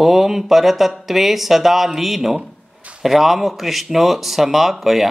ॐ परतत्त्वे सदा लीनो रामकृष्णो समागया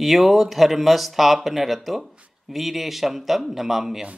यो ধর্মস্থাপনরত বীরেশম তম নমাম্যম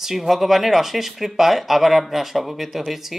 শ্রী ভগবানের অশেষ কৃপায় আবার আমরা সমবেত হয়েছি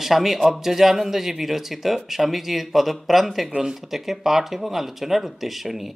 স্বামী অব্জজানন্দজি বিরচিত স্বামীজির পদপ্রান্তে গ্রন্থ থেকে পাঠ এবং আলোচনার উদ্দেশ্য নিয়ে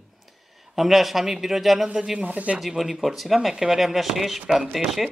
আমরা স্বামী বিরজানন্দজি মহারাজের জীবনী পড়ছিলাম একেবারে আমরা শেষ প্রান্তে এসে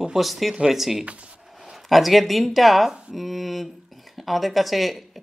উপস্থিত হয়েছি আজকের দিনটা আমাদের কাছে,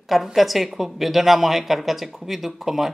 কারোর কাছে খুব বেদনাময়, কারোর কাছে খুবই দুঃখময়।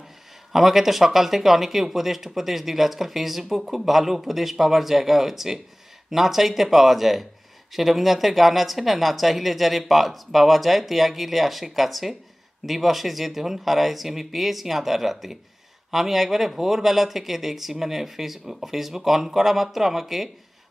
আমাকে তো সকাল থেকে অনেকে উপদেশ টুপদেশ দিল। আজকাল ফেসবুক খুব ভালো উপদেশ পাওয়ার জায়গা হয়েছে। না চাইতে পাওয়া যায়। সে রবীন্দ্রনাথের গান আছে না না চাইলে যারে পাওয়া যায় ত্যাগিলে আসে কাছে। দিবসে যে ধন হারাইছি, আমি পেয়েছি আধার রাতে। আমি একবারে ভোরবেলা থেকে দেখছি মানে ফেসবুক অন করা মাত্র আমাকে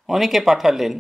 অনেকে পাঠালেন।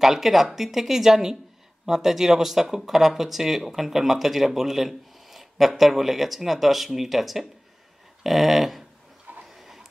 কালকে রাত্রি থেকেই জানি। মাতাজির অবস্থা খুব খারাপ হচ্ছে, ওখানকার মাতাজিরা বললেন। ডাক্তার বলে গেছে, না, দশ মিনিট আছে।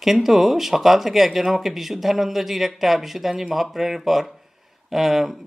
কিন্তু সকাল থেকে একজন আমাকে বিশুদ্ধানন্দজির একটা বিশুদ্ধানন্দী মহাপ্রয়ের পর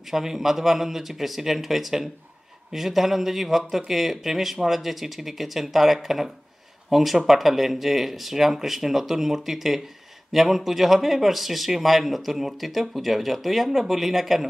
স্বামী মাধবানন্দজি প্রেসিডেন্ট হয়েছেন। বিশুদ্ধানন্দজি ভক্তকে প্রেমেশ মহারাজ যে চিঠি লিখেছেন, তার একখানা অংশ পাঠালেন যে শ্রীরামকৃষ্ণের নতুন মূর্তিতে যেমন পুজো হবে, এবার শ্রী শ্রী মায়ের নতুন মূর্তিতেও পুজো হবে। যতই আমরা বলি না কেন,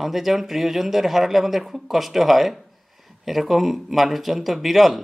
আমাদের যেমন প্রিয়জনদের হারালে আমাদের খুব কষ্ট হয়। এরকম মানুষজন তো বিরল।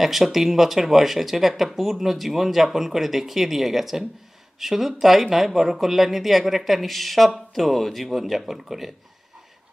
একশো তিন বছর বয়স হয়েছিল, একটা পূর্ণ জীবন যাপন করে দেখিয়ে দিয়ে গেছেন। শুধু তাই নয়, বড় কল্যাণী দিয়ে একবার একটা নিঃশব্দ জীবন যাপন করে,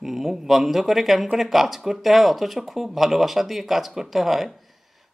মুখ বন্ধ করে কেমন করে কাজ করতে হয়, অথচ খুব ভালোবাসা দিয়ে কাজ করতে হয়।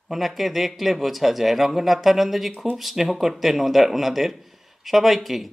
ওনাকে দেখলে বোঝা যায়। রঙ্গনাথানন্দজি খুব স্নেহ করতেন ওনাদের সবাইকেই।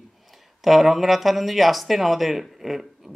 তা রঙ্গনাথানন্দজি আসতেন আমাদের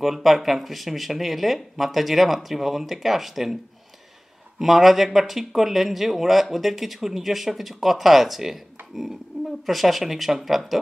গোলপার্ক রামকৃষ্ণ মিশনে এলে মাতাজিরা মাতৃভবন থেকে আসতেন। মহারাজ একবার ঠিক করলেন যে ওরা, ওদের কিছু নিজস্ব কিছু কথা আছে প্রশাসনিক সংক্রান্ত।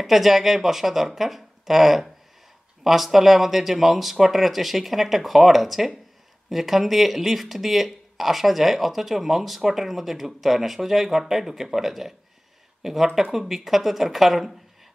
একটা জায়গায় বসা দরকার। তা পাঁচতলায় আমাদের যে মংস কোয়ার্টার আছে, সেইখানে একটা ঘর আছে, যেখান দিয়ে লিফট দিয়ে আসা যায়, অথচ মংস কোয়ার্টারের মধ্যে ঢুকতে হয় না সোজা ওই ঘরটায় ঢুকে পড়া যায়। ওই ঘরটা খুব বিখ্যাত, তার কারণ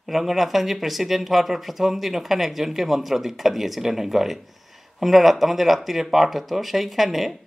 রঙ্গনাথনজি প্রেসিডেন্ট হওয়ার পর প্রথম দিন ওখানে একজনকে মন্ত্র দীক্ষা দিয়েছিলেন ওই ঘরে। আমরা রাত, আমাদের রাত্রিরে পাঠ হতো, সেইখানে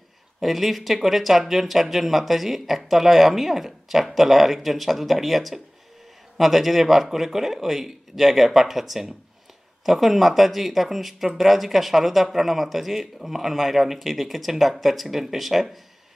ওই লিফটে করে চারজন চারজন মাতাজি, একতলায় আমি আর চারতলায় আরেকজন সাধু দাঁড়িয়ে আছেন। মাতাজিদের বার করে করে ওই জায়গায় পাঠাচ্ছেন। তখন মাতাজি, তখন প্রব্রাজিকা সারদা প্রাণা মাতাজি মায়েরা অনেকেই দেখেছেন, ডাক্তার ছিলেন পেশায়।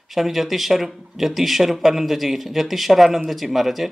স্বামী জ্যোতিষস্বরূপ জ্যোতিষস্বরূপানন্দজির জ্যোতিষরানন্দজি মহারাজের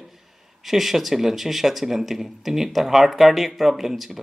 শিষ্য ছিলেন, শিষ্যা ছিলেন তিনি। তিনি, তার হার্ট কার্ডিয়াক প্রবলেম ছিল।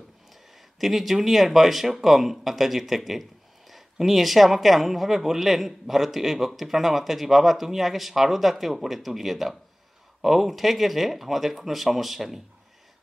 তিনি জুনিয়র বয়সেও কম মাতাজি থেকে। উনি এসে আমাকে এমনভাবে বললেন, ভারতীয় এই ভক্তিপ্রাণা মাতাজি, বাবা, তুমি আগে সারদাকে ওপরে তুলিয়ে দাও। ও উঠে গেলে আমাদের কোনো সমস্যা নেই।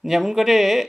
যেমন করে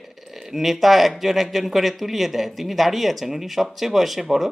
নেতা একজন একজন করে তুলিয়ে দেয়। তিনি দাঁড়িয়ে আছেন, উনি সবচেয়ে বয়সে বড়।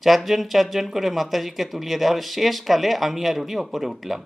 চারজন চারজন করে মাতাজিকে তুলিয়ে দেওয়া হলে। শেষকালে আমি আর উনি ওপরে উঠলাম।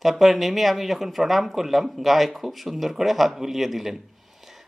তারপরে নেমে আমি যখন প্রণাম করলাম, গায়ে খুব সুন্দর করে হাত বুলিয়ে দিলেন।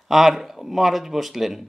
আর মহারাজ বসলেন।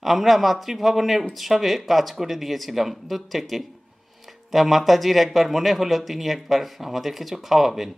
আমরা মাতৃভবনের উৎসবে কাজ করে দিয়েছিলাম দূর থেকে। তা মাতাজির একবার মনে হলো, তিনি একবার আমাদের কিছু খাওয়াবেন।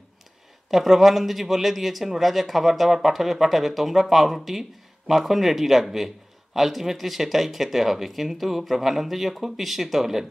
তা প্রভানন্দজি বলে দিয়েছেন, ওরা যা খাবার দাবার পাঠাবে পাঠাবে। তোমরা পাউরুটি, মাখন রেডি রাখবে। আলটিমেটলি সেটাই খেতে হবে। কিন্তু প্রভানন্দজিও খুব বিস্মিত হলেন।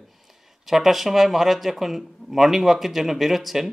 ছটার সময় মহারাজ যখন মর্নিং ওয়াকের জন্য বেরোচ্ছেন,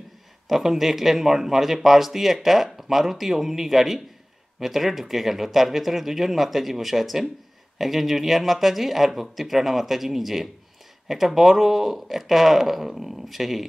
তখন দেখলেন মহারাজের পাশ দিয়ে একটা মারুতি অমনি গাড়ি ভেতরে ঢুকে গেল। তার ভেতরে দুজন মাতাজি বসে আছেন। একজন জুনিয়র মাতাজি আর ভক্তিপ্রাণা মাতাজি নিজে। একটা বড় একটা সেই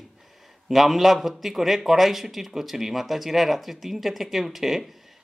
গামলা ভর্তি করে কড়াইশুটির কচুরি। মাতাজিরা রাত্রি তিনটে থেকে উঠে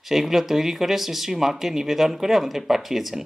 সেইগুলো তৈরি করে শ্রী শ্রী মাকে নিবেদন করে আমাদের পাঠিয়েছেন।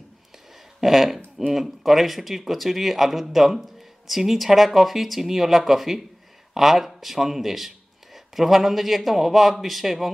কড়াইশুটির কচুরি, আলুর দম, চিনি ছাড়া কফি চিনিওলা কফি আর সন্দেশ। প্রভানন্দজি একদম অবাক বিষয় এবং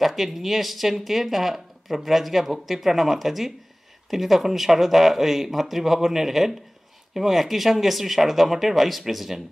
তাকে নিয়ে এসছেন কে না প্রব্রাজিকা ভক্তিপ্রাণা মাতাজি। তিনি তখন সারদা, ওই মাতৃভবনের হেড এবং একই সঙ্গে শ্রী সারদা মঠের ভাইস প্রেসিডেন্ট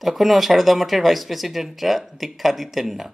তখনও সারদা মঠের ভাইস প্রেসিডেন্টরা দীক্ষা দিতেন না।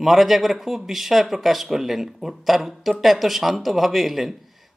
মহারাজ একবার খুব বিস্ময় প্রকাশ করলেন। তার উত্তরটা এত শান্তভাবে এলেন,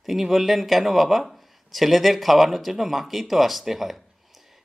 তিনি বললেন, কেন বাবা? ছেলেদের খাওয়ানোর জন্য মাকেই তো আসতে হয়।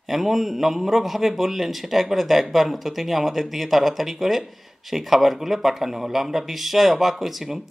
এমন নম্রভাবে বললেন, সেটা একবারে দেখবার মতো। তিনি আমাদের দিয়ে তাড়াতাড়ি করে সেই খাবারগুলো পাঠানো হলো। আমরা বিস্ময় অবাক হয়েছিলাম।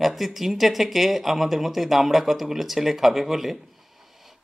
রাত্রি তিনটে থেকে আমাদের মতোই দামড়া কতগুলো ছেলে খাবে বলে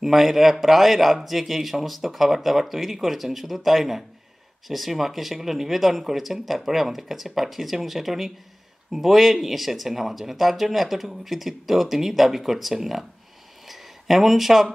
মায়েরা প্রায় রাত জেগে এই সমস্ত খাবার দাবার তৈরি করেছেন, শুধু তাই নয়। শ্রী মাকে সেগুলো নিবেদন করেছেন, তারপরে আমাদের কাছে পাঠিয়েছে এবং সেটা উনি বয়ে নিয়ে এসেছেন আমার জন্য। তার জন্য এতটুকু কৃতিত্ব তিনি দাবি করছেন না। এমন সব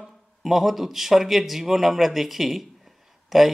মহৎ উৎসর্গের জীবন আমরা দেখি, তাই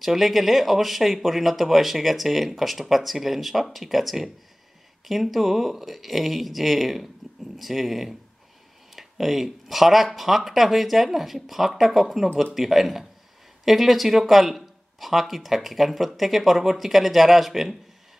চলে গেলে অবশ্যই পরিণত বয়সে গেছেন কষ্ট পাচ্ছিলেন, সব ঠিক আছে। কিন্তু এই যে যে এই ফারাক ফাঁকটা হয়ে যায় না? সেই ফাঁকটা কখনো ভর্তি হয় না। এগুলো চিরকাল ফাঁকই থাকে। কারণ প্রত্যেকে পরবর্তীকালে যারা আসবেন,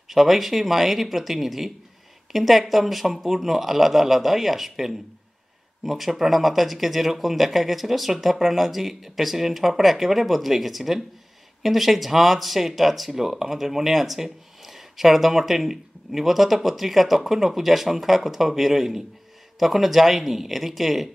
সবাই সেই মায়েরই প্রতিনিধি। কিন্তু একদম সম্পূর্ণ আলাদা আলাদাই আসবেন। মোক্ষপ্রাণা মাতাজিকে যেরকম দেখা গেছিল শ্রদ্ধা প্রাণাজি প্রেসিডেন্ট হওয়ার পর একেবারে বদলে গেছিলেন। কিন্তু সেই ঝাঁজ সেটা ছিল, আমাদের মনে আছে। শারদা মঠের নিবোধত পত্রিকা তখনও পূজা সংখ্যা কোথাও বেরোয়নি। তখনও যায়নি। এদিকে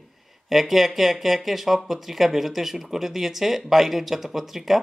একে একে একে একে সব পত্রিকা বেরোতে শুরু করে দিয়েছে, বাইরের যত পত্রিকা।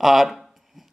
আর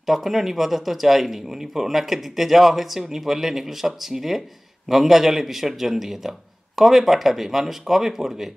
তখনও নিবদ্ধত যায়নি। উনি ওনাকে দিতে যাওয়া হয়েছে। উনি বললেন, এগুলো সব ছিঁড়ে গঙ্গা জলে বিসর্জন দিয়ে দাও। কবে পাঠাবে? মানুষ কবে পড়বে?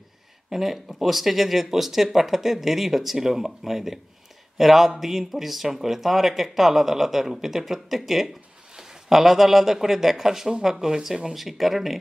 মানে পোস্টে যে পোস্টে পাঠাতে দেরি হচ্ছিল মায়েদের। রাত দিন পরিশ্রম করে। তার এক একটা আলাদা আলাদা রূপেতে প্রত্যেককে আলাদা আলাদা করে দেখার সৌভাগ্য হয়েছে এবং সেই কারণে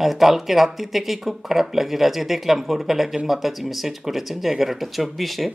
আর কালকে রাত্রি থেকেই খুব খারাপ লাগছে রাজে দেখলাম ভোরবেলা একজন মাতাজি মেসেজ করেছেন যে এগারোটা চব্বিশে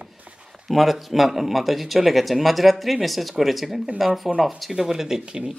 মাতাজি চলে গেছেন। মাঝরাত্রেই মেসেজ করেছিলেন, কিন্তু আমার ফোন অফ ছিল বলে দেখিনি।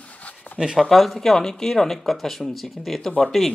সকাল থেকে অনেকের অনেক কথা শুনছি, কিন্তু এ তো বটেই।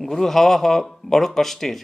গুরু হাওয়া হওয়া বড় কষ্টের।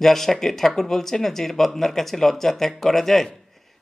যার সাথে ঠাকুর বলছে না, যে বদনার কাছে লজ্জা ত্যাগ করা যায়,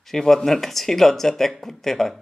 সেই বদনার কাছেই লজ্জা ত্যাগ করতে হয়।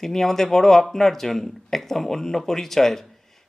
তিনি আমাদের বড় আপনার জন্য একদম অন্য পরিচয়ের।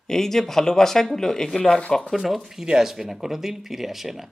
এই যে ভালোবাসাগুলো, এগুলো আর কখনো ফিরে আসবে না কোনো দিন ফিরে আসে না।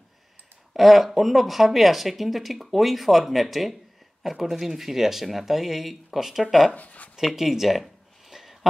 অন্যভাবে আসে, কিন্তু ঠিক ওই ফরম্যাটে আর কোনো দিন ফিরে আসে না। তাই এই কষ্টটা থেকেই যায়।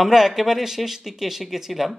আমরা একেবারে শেষ দিকে এসে গেছিলাম।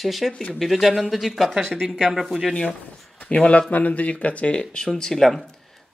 শেষের দিকে বিরজানন্দজির কথা সেদিনকে আমরা পূজনীয় বিমলাত্মানন্দজির কাছে শুনছিলাম।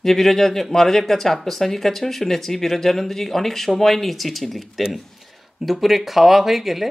যে বিরজা মহারাজের কাছে, আত্মস্থানীর কাছেও শুনেছি, বিরজানন্দজি অনেক সময় নিয়ে চিঠি লিখতেন। দুপুরে খাওয়া হয়ে গেলে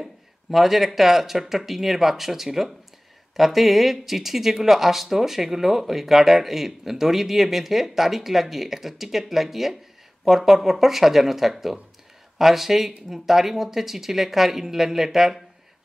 মহারাজের একটা ছোট্ট টিনের বাক্স ছিল। তাতে চিঠি যেগুলো আসতো, সেগুলো ওই গার্ডার, এই দড়ি দিয়ে বেঁধে তারিখ লাগিয়ে, একটা টিকিট লাগিয়ে পরপর পরপর সাজানো থাকতো। আর সেই তারই মধ্যে চিঠি লেখার, ইনল্যান্ড লেটার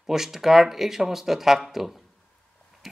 পোস্ট কার্ড এই সমস্ত থাকতো।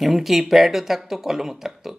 এমনকি প্যাডও থাকতো, কলমও থাকতো।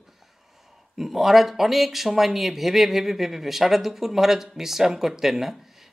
মহারাজ অনেক সময় নিয়ে ভেবে ভেবে ভেবে ভেবে, সারা দুপুর মহারাজ বিশ্রাম করতেন না।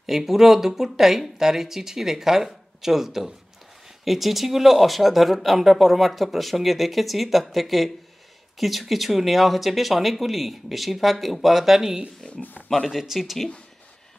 এই পুরো দুপুরটাই তার এই চিঠি লেখার চলতো। এই চিঠিগুলো অসাধারণ আমরা পরমার্থ প্রসঙ্গে দেখেছি। তার থেকে কিছু কিছু নেওয়া হয়েছে। বেশ অনেকগুলি, বেশিরভাগ উপাদানই মহারাজের চিঠি,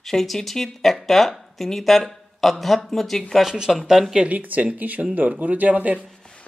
সেই চিঠির একটা তিনি তার অধ্যাত্ম জিজ্ঞাসু সন্তানকে লিখছেন। কি সুন্দর, গুরুজি আমাদের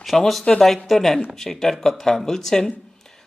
সমস্ত দায়িত্ব নেন সেটার কথা। বলছেন,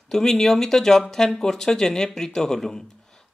তুমি নিয়মিত জব ধ্যান করছ জেনে প্রীত হলুম।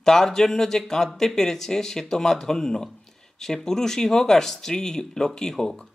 তার জন্য যে কাঁদতে পেরেছে সে তোমা ধন্য। সে পুরুষই হোক আর স্ত্রী লোকই হোক।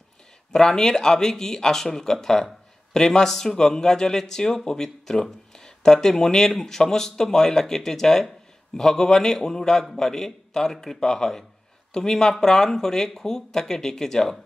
প্রাণের আবেগই আসল কথা? প্রেমাশ্রু গঙ্গা জলের চেয়েও পবিত্র। তাতে মনের সমস্ত ময়লা কেটে যায়। ভগবানে অনুরাগ বাড়ে, তার কৃপা হয়। তুমি মা প্রাণ ভরে খুব তাকে ডেকে যাও।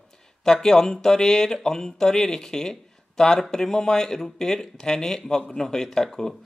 তাকে অন্তরের অন্তরে রেখে তার প্রেমময় রূপের ধ্যানে মগ্ন হয়ে থাকো।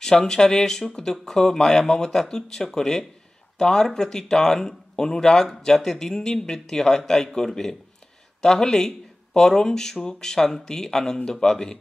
সংসারের সুখ দুঃখ, মায়া, মমতা তুচ্ছ করে তার প্রতি টান অনুরাগ যাতে দিন দিন বৃদ্ধি হয়, তাই করবে। তাহলেই পরম সুখ, শান্তি, আনন্দ পাবে।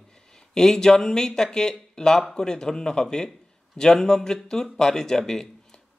এই জন্মেই তাকে লাভ করে ধন্য হবে। জন্ম মৃত্যুর পারে যাবে।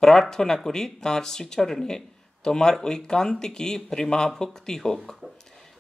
প্রার্থনা করি তাঁর শ্রীচরণে তোমার ঐকান্তিকই প্রেমা ভক্তি হোক।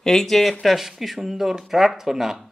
এই যে একটা কি সুন্দর প্রার্থনা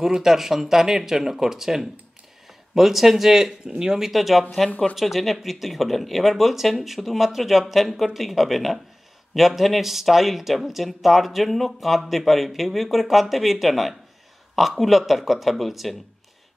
গুরু তার সন্তানের জন্য করছেন। বলছেন যে, নিয়মিত জব ধ্যান করছ জেনে প্রীতি হলেন। এবার বলছেন, শুধুমাত্র জব ধ্যান করতেই হবে না জব ধ্যানের স্টাইলটা বলছেন, তার জন্য কাঁদতে পারে। ভেউ ভেউ করে কাঁদতে হবে এটা নয়। আকুলতার কথা বলছেন।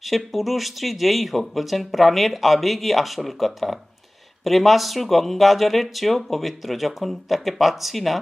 সে পুরুষ স্ত্রী যেই হোক, বলছেন, প্রাণের আবেগই আসল কথা। প্রেমাশ্রু গঙ্গা জলের চেয়েও পবিত্র। যখন তাকে পাচ্ছি না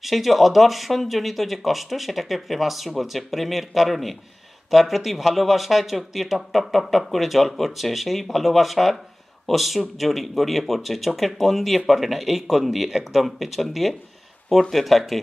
সেই যে অদর্শনজনিত যে কষ্ট, সেটাকে প্রেমাশ্রু বলছে, প্রেমের কারণে। তার প্রতি ভালোবাসায় চোখ দিয়ে টপ টপ টপ টপ করে জল পড়ছে। সেই ভালোবাসার অশ্রু জড়ি, গড়িয়ে পড়ছে। চোখের কোন দিয়ে পড়ে না, এই কোন দিয়ে, একদম পেছন দিয়ে পড়তে থাকে।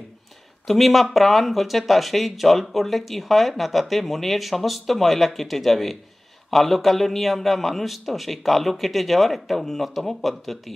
তুমি মা প্রাণ বলছে, তা সেই জল পড়লে কি হয়? না তাতে মনের সমস্ত ময়লা কেটে যাবে। আলো কালো নিয়ে আমরা মানুষ তো, সেই কালো কেটে যাওয়ার একটা অন্যতম পদ্ধতি।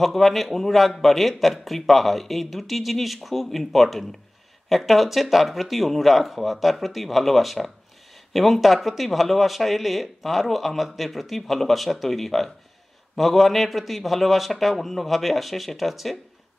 ভগবানে অনুরাগ বাড়ে, তার কৃপা হয়। এই দুটি জিনিস খুব ইম্পর্টেন্ট একটা হচ্ছে তার প্রতি অনুরাগ হওয়া, তার প্রতি ভালোবাসা। এবং তার প্রতি ভালোবাসা এলে তারও আমাদের প্রতি ভালোবাসা তৈরি হয়। ভগবানের প্রতি ভালোবাসাটা অন্যভাবে আসে, সেটা হচ্ছে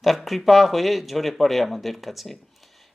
তার কৃপা হয়ে ঝরে পড়ে আমাদের কাছে।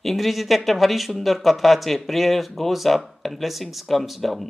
ইংরেজিতে একটা ভারী সুন্দর কথা আছে prayer goes up and blessings comes down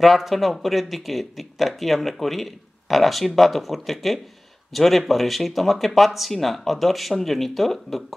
প্রার্থনা উপরের দিকে দিক তাকিয়ে আমরা করি, আর আশীর্বাদ ওপর থেকে ঝরে পড়ে। সেই তোমাকে পাচ্ছি না, অদর্শনজনিত দুঃখ।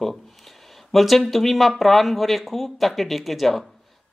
বলছেন, তুমি মা প্রাণ ভরে খুব তাকে ডেকে যাও।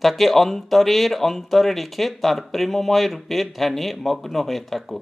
তাকে অন্তরের অন্তরে রেখে তার প্রেমময় রূপে ধ্যানে মগ্ন হয়ে থাকো।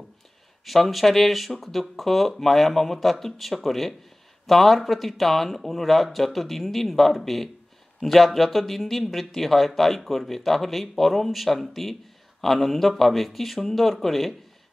সংসারের সুখ দুঃখ, মায়া, মমতা তুচ্ছ করে তার প্রতি টান, অনুরাগ যত দিন দিন বাড়বে, যা যত দিন দিন বৃদ্ধি হয় তাই করবে, তাহলেই পরম শান্তি, আনন্দ পাবে। কি সুন্দর করে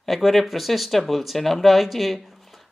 একবারে প্রসেসটা বলছেন। আমরা এই যে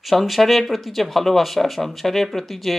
সংসারের প্রতি যে ভালোবাসা, সংসারের প্রতি যে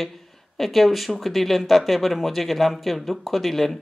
কেউ সুখ দিলেন, তাতে এবারে মজে গেলাম, কেউ দুঃখ দিলেন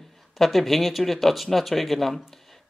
তাতে ভেঙে চুরে তছনাচ হয়ে গেলাম।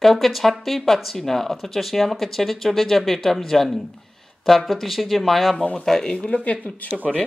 কাউকে ছাড়তেই পাচ্ছি না, অথচ সে আমাকে ছেড়ে চলে যাবে, এটা আমি জানি। তার প্রতি সে যে মায়া, মমতা, এগুলোকে তুচ্ছ করে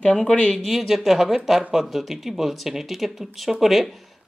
কেমন করে এগিয়ে যেতে হবে তার পদ্ধতিটি বলছেন। এটিকে তুচ্ছ করে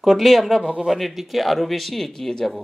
করলেই আমরা ভগবানের দিকে আরও বেশি এগিয়ে যাব।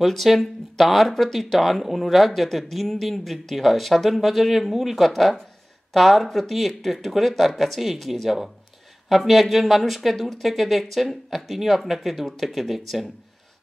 বলছেন, তার প্রতি টান, অনুরাগ যাতে দিন দিন বৃদ্ধি হয়। সাধন ভজনের মূল কথা, তার প্রতি একটু একটু করে তার কাছে এগিয়ে যাওয়া। আপনি একজন মানুষকে দূর থেকে দেখছেন আর তিনিও আপনাকে দূর থেকে দেখছেন।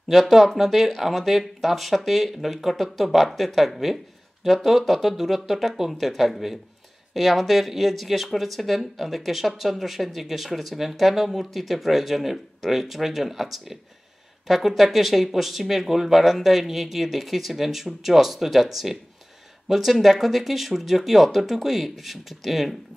যত আপনাদের, আমাদের, তার সাথে নৈকটত্ব বাড়তে থাকবে, যত, তত দূরত্বটা কমতে থাকবে। এই আমাদের ইয়ে জিজ্ঞেস করেছিলেন, আমাদের কেশবচন্দ্র সেন জিজ্ঞেস করেছিলেন, কেন মূর্তিতে প্রয়োজনের, প্রয়োজন আছে? ঠাকুর তাকে সেই পশ্চিমের গোল বারান্দায় নিয়ে গিয়ে দেখিয়েছিলেন, সূর্য অস্ত যাচ্ছে। বলছেন, দেখো দেখি সূর্য কি অতটুকুই?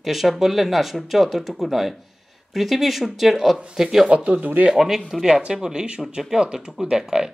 কেশব বললেন, না, সূর্য অতটুকু নয়। পৃথিবী সূর্যের থেকে অত দূরে, অনেক দূরে আছে বলেই সূর্যকে অতটুকু দেখায়।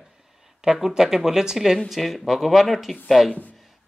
ঠাকুর তাকে বলেছিলেন যে, ভগবানও ঠিক তাই।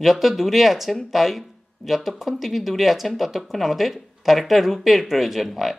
যত দূরে আছেন, তাই যতক্ষণ তিনি দূরে আছেন, ততক্ষণ আমাদের তার একটা রূপের প্রয়োজন হয়।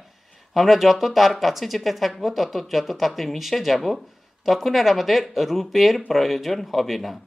আমরা যত তার কাছে যেতে থাকব, তত, যত তাতে মিশে যাব, তখন আর আমাদের রূপের প্রয়োজন হবে না।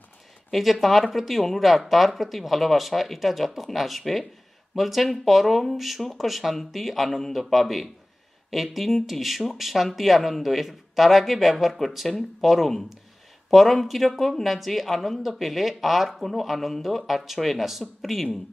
এই যে তার প্রতি অনুরাগ, তার প্রতি ভালোবাসা, এটা যতক্ষণ আসবে, বলছেন, পরম সুখ শান্তি আনন্দ পাবে। এই তিনটি সুখ, শান্তি, আনন্দ এর তার আগে ব্যবহার করছেন পরম। পরম কীরকম না যে আনন্দ পেলে আর কোনো আনন্দ আর ছোঁয়ে না, সুপ্রিম।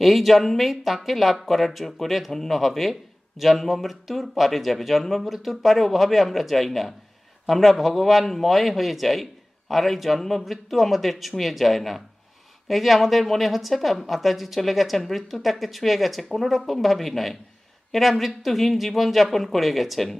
এই জন্মেই তাকে লাভ করার করে ধন্য হবে। জন্ম মৃত্যুর পারে যাবে। জন্ম মৃত্যুর পারে ওভাবে আমরা যাই না। আমরা ভগবানময় হয়ে যাই আর এই জন্ম মৃত্যু আমাদের ছুঁয়ে যায় না। এই যে আমাদের মনে হচ্ছে তা, মাতাজি চলে গেছেন, মৃত্যু তাকে ছুঁয়ে গেছে, কোনো রকমভাবেই নয়। এরা মৃত্যুহীন জীবন যাপন করে গেছেন।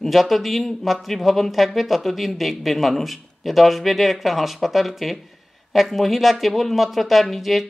যতদিন মাতৃভবন থাকবে, ততদিন দেখবেন মানুষ যে দশ বেডের একটা হাসপাতালকে এক মহিলা কেবলমাত্র তার নিজের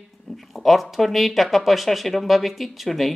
অর্থ নেই টাকা পয়সা সেরমভাবে কিচ্ছু নেই,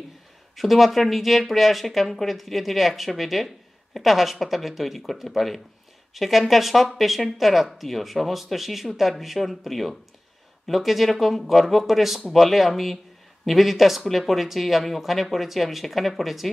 শুধুমাত্র নিজের প্রয়াসে কেমন করে ধীরে ধীরে একশো বেডের একটা হাসপাতালে তৈরি করতে পারে। সেখানকার সব পেশেন্ট তার আত্মীয়, সমস্ত শিশু তার ভীষণ প্রিয়। লোকে যেরকম গর্ব করে বলে, আমি নিবেদিতা স্কুলে পড়েছি, আমি ওখানে পড়েছি, আমি সেখানে পড়েছি।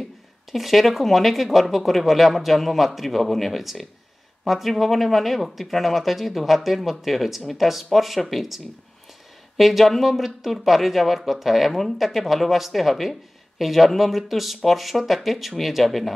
ঠিক সেরকম অনেকে গর্ব করে বলে আমার জন্ম মাতৃভবনে হয়েছে। মাতৃভবনে মানে ভক্তিপ্রাণা মাতাজি দু হাতের মধ্যে হয়েছে, আমি তার স্পর্শ পেয়েছি। এই জন্ম মৃত্যুর পারে যাওয়ার কথা, এমন তাকে ভালোবাসতে হবে, এই জন্ম মৃত্যুর স্পর্শ তাকে ছুঁয়ে যাবে না।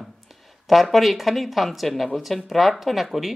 তারপরে এখানেই থামছেন না, বলছেন, প্রার্থনা করি,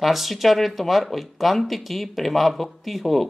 তার শ্রীচরণে তোমার ঐকান্তিকী প্রেমা ভক্তি হোক।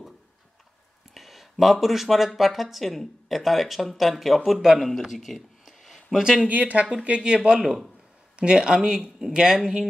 মহাপুরুষ মহারাজ পাঠাচ্ছেন তার এক সন্তানকে, অপূর্বানন্দজিকে। বলছেন, গিয়ে ঠাকুরকে গিয়ে বলো যে, আমি জ্ঞানহীন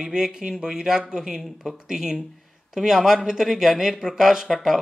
বিবেকহীন, বৈরাগ্যহীন, ভক্তিহীন, তুমি আমার ভেতরে জ্ঞানের প্রকাশ ঘটাও,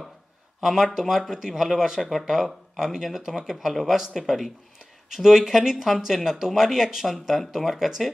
আমার তোমার প্রতি ভালোবাসা ঘটাও, আমি যেন তোমাকে ভালোবাসতে পারি। শুধু ওইখানেই থামছেন না, তোমারই এক সন্তান তোমার কাছে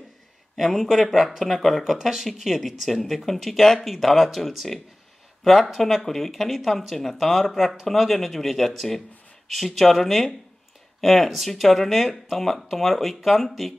এমন করে প্রার্থনা করার কথা শিখিয়ে দিচ্ছেন। দেখুন, ঠিক একই ধারা চলছে। প্রার্থনা করি, ওইখানেই থামছে না, তাঁর প্রার্থনাও যেন জুড়ে যাচ্ছে। শ্রীচরণে শ্রীচরণে তোমার তোমার ঐকান্তিক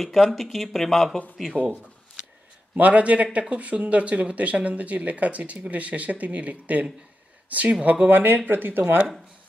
ঐকান্তিকই প্রেমাভক্তি হোক। মহারাজের একটা খুব সুন্দর ছিল, ভূতেশানন্দজির লেখা চিঠিগুলি শেষে তিনি লিখতেন, শ্রী ভগবানের প্রতি তোমার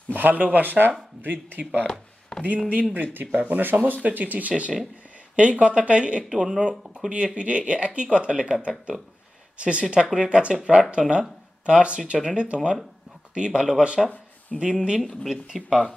ভালোবাসা বৃদ্ধি পাক, দিন দিন বৃদ্ধি পাক। কোনো সমস্ত চিঠি শেষে এই কথাটাই একটু অন্য ঘুরিয়ে ফিরিয়ে একই কথা লেখা থাকতো। শ্রী শ্রী ঠাকুরের কাছে প্রার্থনা তাঁর শ্রীচরণে তোমার ভক্তি, ভালোবাসা দিন দিন বৃদ্ধি পাক।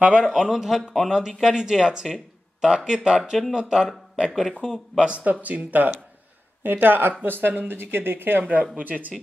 আবার অনধাক, অনধিকারী যে আছে, তাকে তার জন্য তার একবারে খুব বাস্তব চিন্তা। এটা আত্মস্থানন্দজিকে দেখে আমরা বুঝেছি।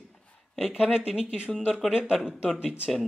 এইখানে তিনি কি সুন্দর করে তার উত্তর দিচ্ছেন।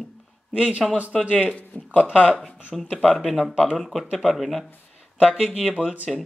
এই সমস্ত যে কথা শুনতে পারবে না, পালন করতে পারবে না, তাকে গিয়ে বলছেন,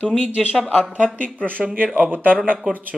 তুমি যেসব আধ্যাত্মিক প্রসঙ্গের অবতারণা করছ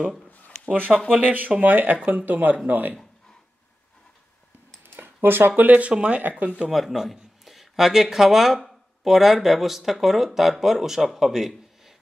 ও সকলের সময় এখন তোমার নয়। ও সকলের সময় এখন তোমার নয়। আগে খাওয়া পড়ার ব্যবস্থা করো, তারপর ওসব হবে।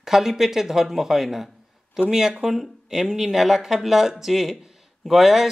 খালি পেটে ধর্ম হয় না। তুমি এখন এমনি নেলা খাবলা যে গয়ায়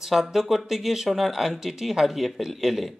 শ্রাদ্ধ করতে গিয়ে সোনার আংটিটি হারিয়ে ফেল এলে।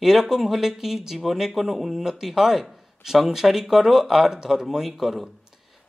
এরকম হলে কি জীবনে কোনো উন্নতি হয়? সংসারই করো আর ধর্মই করো।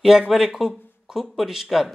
এ একবারে খুব খুব পরিষ্কার।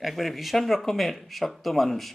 একবারে ভীষণ রকমের শক্ত মানুষ।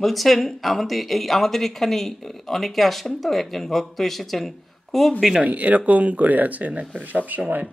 বলছেন, আমাদের এই, আমাদের এখানেই অনেকে আসেন তো, একজন ভক্ত এসেছেন, খুব বিনয়ী, এরকম করে আছেন একবারে সবসময়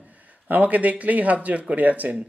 আমাকে দেখলেই হাত জোর করে আছেন।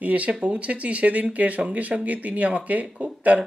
এসে পৌঁছেছি সেদিনকে, সঙ্গে সঙ্গে তিনি আমাকে খুব তার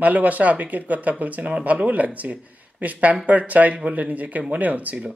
ভালোবাসা, আবেগের কথা বলছেন, আমার ভালোও লাগছে। বেশ প্যাম্পার চাইল্ড বলে নিজেকে মনে হচ্ছিল।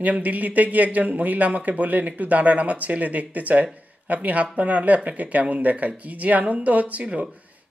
যেমন দিল্লিতে গিয়ে একজন মহিলা আমাকে বললেন, একটু দাঁড়ান, আমার ছেলে দেখতে চায়। আপনি হাত পা নাড়লে আপনাকে কেমন দেখায়? কি যে আনন্দ হচ্ছিল,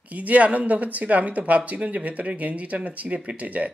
কি যে আনন্দ হচ্ছিল, আমি তো ভাবছিলাম যে ভেতরের গেঞ্জিটা না ছিঁড়ে ফেটে যায়।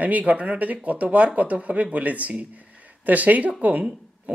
আমি এই ঘটনাটা যে কতবার কতভাবে বলেছি, তো সেই রকম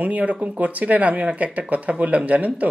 উনি ওরকম করছিলেন, আমি ওনাকে একটা কথা বললাম, জানেন তো?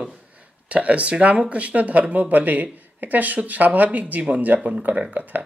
শ্রীরামকৃষ্ণ ধর্ম বলে একটা স্বাভাবিক জীবনযাপন করার কথা।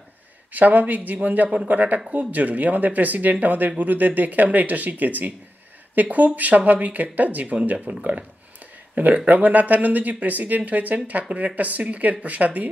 স্বাভাবিক জীবনযাপন করাটা খুব জরুরি। আমাদের প্রেসিডেন্ট, আমাদের গুরুদের দেখে আমরা এটা শিখেছি যে খুব স্বাভাবিক একটা জীবনযাপন করা। এবার রঙ্গনাথানন্দজি প্রেসিডেন্ট হয়েছেন, ঠাকুরের একটা সিল্কের প্রসাদী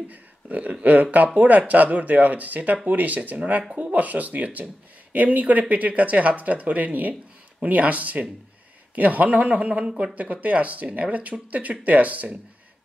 কাপড় আর চাদর দেওয়া হয়েছে, সেটা পরে এসেছেন, ওনার খুব অস্বস্তি হচ্ছেন। এমনি করে পেটের কাছে হাতটা ধরে নিয়ে উনি আসছেন। কিন্তু হন হন হন হন করতে করতে আসছেন, এবারে ছুটতে ছুটতে আসছেন।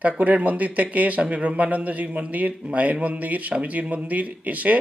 ঠাকুরের মন্দির থেকে স্বামী ব্রহ্মানন্দজির মন্দির, মায়ের মন্দির, স্বামীজির মন্দির এসে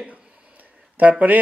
তারপরে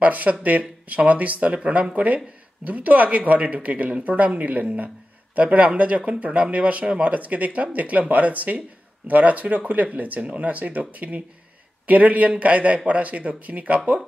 পার্শ্বদের সমাধিস্থলে প্রণাম করে দ্রুত আগে ঘরে ঢুকে গেলেন, প্রণাম নিলেন না। তারপরে আমরা যখন প্রণাম নেওয়ার সময় মহারাজকে দেখলাম দেখলাম মহারাজ সেই ধরাছুরো খুলে ফেলেছেন। ওনার সেই দক্ষিণী কেরলিয়ান কায়দায় পরা সেই দক্ষিণী কাপড়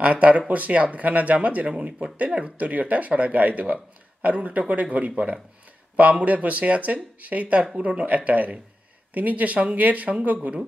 আর তার উপর সেই আধখানা জামা যেরকম উনি পরতেন আর উত্তরীয়টা সারা গায়ে দেওয়া আর উল্টো করে ঘড়ি পরা। পা মুড়ে বসে আছেন সেই তার পুরনো অ্যাটায়ারে তিনি যে সঙ্গের সঙ্গগুরু,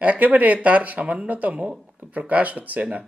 একেবারে তার সামান্যতম প্রকাশ হচ্ছে না।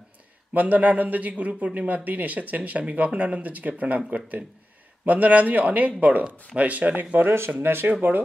বন্দনানন্দজি গুরু পূর্ণিমার দিন এসেছেন, স্বামী গহনানন্দজিকে প্রণাম করতেন। বন্দনানন্দজি অনেক বড় বয়সে অনেক বড়, সন্ন্যাসেও বড়।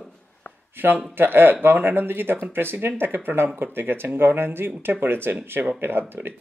গহনানন্দজি তখন প্রেসিডেন্ট তাকে প্রণাম করতে গেছেন। গহনানন্দজি উঠে পড়েছেন সেবকের হাত ধরে।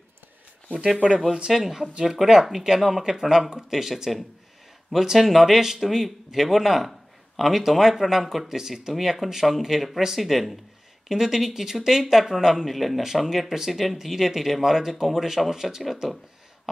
উঠে পড়ে বলছেন, হাত জোর করে, আপনি কেন আমাকে প্রণাম করতে এসেছেন? বলছেন, নরেশ, তুমি ভেবো না, আমি তোমায় প্রণাম করতেছি। তুমি এখন সংঘের প্রেসিডেন্ট কিন্তু তিনি কিছুতেই তার প্রণাম নিলেন না। সংঘের প্রেসিডেন্ট ধীরে ধীরে, মহারাজের কোমরে সমস্যা ছিল তো,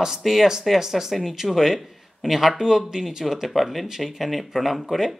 আস্তে আস্তে আস্তে আস্তে নিচু হয়ে উনি হাঁটু অবধি নিচু হতে পারলেন, সেইখানে প্রণাম করে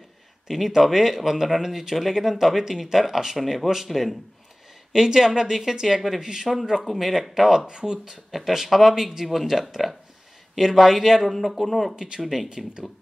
তিনি তবে বন্দনানন্দজি চলে গেলেন, তবে তিনি তার আসনে বসলেন। এই যে আমরা দেখেছি একবারে ভীষণ রকমের একটা অদ্ভুত, একটা স্বাভাবিক জীবনযাত্রা। এর বাইরে আর অন্য কোনো কিছু নেই কিন্তু।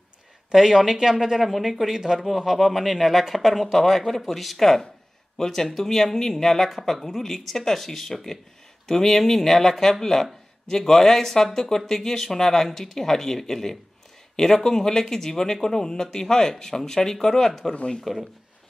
তাই অনেকে আমরা যারা মনে করি ধর্ম হওয়া মানে নেলা খাপার মতো হওয়া একবারে পরিষ্কার, বলছেন, তুমি এমনি নেলা খাপা গুরু লিখছে তার শিষ্যকে। তুমি এমনি নেলা খাবলা যে গয়ায় শ্রাদ্ধ করতে গিয়ে সোনার আংটিটি হারিয়ে এলে। এরকম হলে কি জীবনে কোনো উন্নতি হয়? সংসারই করো আর ধর্মই করো।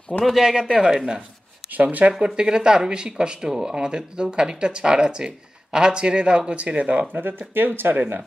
কোনো জায়গাতে হয় না। সংসার করতে গেলে তো আরও বেশি কষ্ট। আমাদের তো খানিকটা ছাড় আছে। আহা, ছেড়ে দাও গো, ছেড়ে দাও। আপনাদের তো কেউ ছাড়ে না।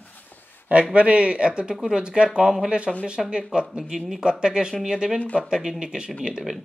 একবারে এতটুকু রোজগার কম হলে সঙ্গে সঙ্গে গিন্নি কর্তাকে শুনিয়ে দেবেন, কর্তা গিন্নিকে শুনিয়ে দেবেন।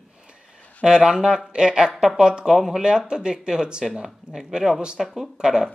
রান্না একটা পদ কম হলে আর তো দেখতে হচ্ছে না। একবারে অবস্থা খুব খারাপ।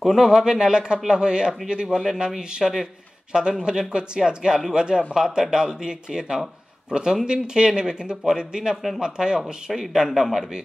কোনোভাবে নেলা খাপলা হয়ে আপনি যদি বলেন, আমি ঈশ্বরের সাধন ভোজন করছি, আজকে আলু ভাজা, ভাত আর ডাল দিয়ে খেয়ে নাও। প্রথম দিন খেয়ে নেবে, কিন্তু পরের দিন আপনার মাথায় অবশ্যই ডান্ডা মারবে।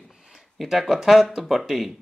এটা কথা তো বটেই।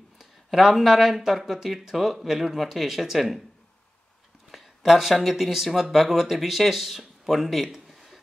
রামনারায়ণ তর্কতীর্থ বেলুর মঠে এসেছেন। তার সঙ্গে তিনি শ্রীমৎ ভাগবতে বিশেষ পণ্ডিত।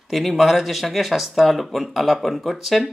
তিনি মহারাজের সঙ্গে শাস্ত্র আলোপন, আলাপন করছেন।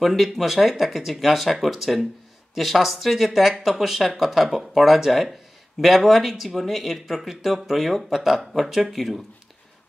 পণ্ডিত মশাই তাকে জিজ্ঞাসা করছেন যে, শাস্ত্রে যে ত্যাগ তপস্যার কথা পড়া যায় ব্যবহারিক জীবনে এর প্রকৃত প্রয়োগ বা তাৎপর্য কিরূপ?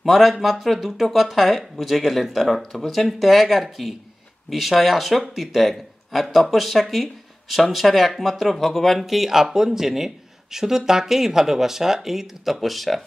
মহারাজ মাত্র দুটো কথায় বুঝে গেলেন তার অর্থ। বলছেন, ত্যাগ আর কি? বিষয় আসক্তি ত্যাগ। আর তপস্যা কি? সংসারে একমাত্র ভগবানকেই আপন জেনে শুধু তাকেই ভালোবাসা, এই তপস্যা।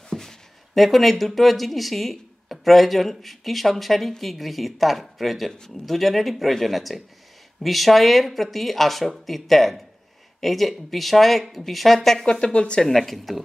দেখুন, এই দুটো জিনিসই প্রয়োজন। কি সংসারী, কি গৃহী, তার প্রয়োজন। দুজনেরই প্রয়োজন আছে। বিষয়ের প্রতি আসক্তি ত্যাগ। এই যে বিষয়ে, বিষয় ত্যাগ করতে বলছেন না কিন্তু।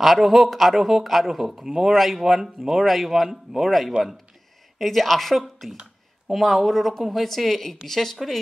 আরও হোক আরও হোক আরও হোক more I want more I want more I want এই যে আসক্তি ওমা ওর ওরকম হয়েছে, এই বিশেষ করে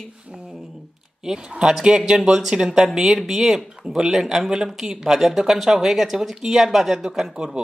আজকে একজন বলছিলেন, তার মেয়ের বিয়ে, বললেন, আমি বললাম, কি, বাজার দোকান সব হয়ে গেছে? বলছে, কি আর বাজার দোকান করব।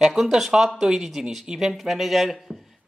এখন তো সব তৈরি জিনিস ইভেন্ট ম্যানেজার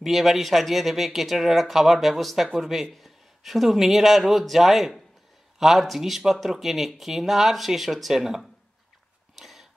বিয়ে বাড়ি সাজিয়ে দেবে কেটাররা খাবার ব্যবস্থা করবে। শুধু মেয়েরা রোজ যায় আর জিনিসপত্র কেনে, কেনা আর শেষ হচ্ছে না।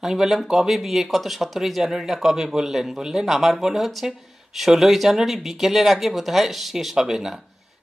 আমি বললাম, কবে বিয়ে? কত সতেরোই জানুয়ারি না কবে? বললেন। বললেন, আমার মনে হচ্ছে ষোলোই জানুয়ারি বিকেলের আগে বোধ শেষ হবে না,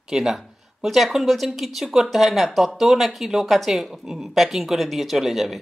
কেনা। বলছে, এখন বলছেন কিচ্ছু করতে হয় না, তত্ত্বও নাকি লোক আছে প্যাকিং করে দিয়ে চলে যাবে।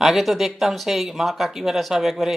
আগে তো দেখতাম সেই মা কাকিমারা সব একবারে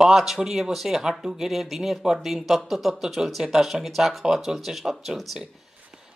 পা ছড়িয়ে বসে হাঁটু গেড়ে দিনের পর দিন তত্ত্ব তত্ত্ব চলছে, তার সঙ্গে চা খাওয়া চলছে, সব চলছে।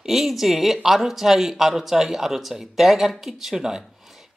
এই যে আরও চাই আরও চাই আরও চাই, ত্যাগ আর কিচ্ছু নয়।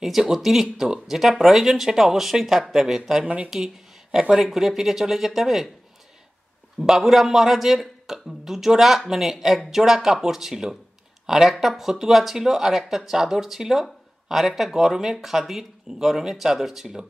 এই যে অতিরিক্ত যেটা প্রয়োজন সেটা অবশ্যই থাকতে হবে। তাই মানে কি, একবারে ঘুরে ফিরে চলে যেতে হবে। বাবুরাম মহারাজের দুজোড়া মানে এক জোড়া কাপড় ছিল। আর একটা ফতুয়া ছিল, আর একটা চাদর ছিল, আর একটা গরমের খাদির, গরমের চাদর ছিল।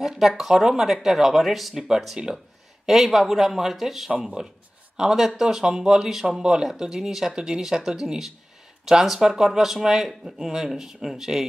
একটা খরম আর একটা রবারের স্লিপার ছিল। এই বাবুরাম মহারাজের সম্বল। আমাদের তো সম্বলই সম্বল, এত জিনিস এত জিনিস এত জিনিস। ট্রান্সফার করবার সময় সেই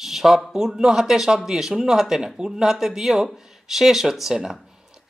সব পূর্ণ হাতে সব দিয়ে, শূন্য হাতে না, পূর্ণ হাতে দিয়েও শেষ হচ্ছে না।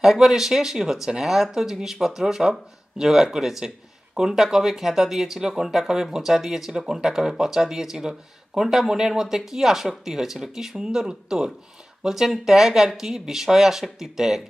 একবারে শেষই হচ্ছে না, এত জিনিসপত্র সব জোগাড় করেছে। কোনটা কবে খেঁতা দিয়েছিল, কোনটা কবে মোচা দিয়েছিল, কোনটা কবে পচা দিয়েছিল, কোনটা মনের মধ্যে কি আসক্তি হয়েছিল, কি সুন্দর উত্তর। বলছেন, ত্যাগ আর কি বিষয় আসক্তি ত্যাগ।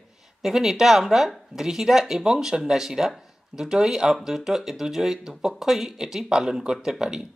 দেখুন, এটা আমরা গৃহীরা এবং সন্ন্যাসীরা দুটোই দুটো, দুজোই, দুপক্ষই এটি পালন করতে পারি।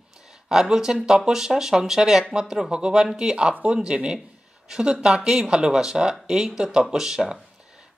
আর বলছেন, তপস্যা সংসারে একমাত্র ভগবানকে আপন জেনে শুধু তাকেই ভালোবাসা, এই তো তপস্যা।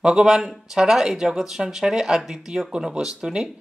ভগবান ছাড়া এই জগৎ সংসারে আর দ্বিতীয় কোনো বস্তু নেই।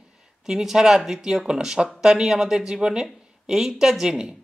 তিনি ছাড়া আর দ্বিতীয় কোনো সত্তা নেই আমাদের জীবনে। এইটা জেনে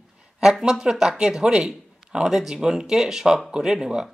একমাত্র তাকে ধরেই আমাদের জীবনকে সব করে নেওয়া।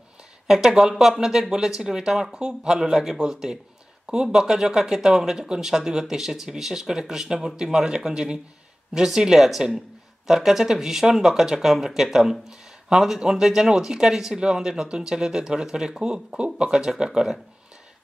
একটা গল্প আপনাদের বলেছিলাম এটা আমার খুব ভালো লাগে বলতে। খুব বকাঝকা খেতাম আমরা যখন সাধু হতে এসেছি, বিশেষ করে কৃষ্ণমূর্তি মহারাজ এখন যিনি ব্রাজিলে আছেন, তার কাছে তো ভীষণ বকাঝকা আমরা খেতাম। আমাদের ওদের যেন অধিকারী ছিল, আমাদের নতুন ছেলেদের ধরে ধরে খুব খুব বকাঝকা করা।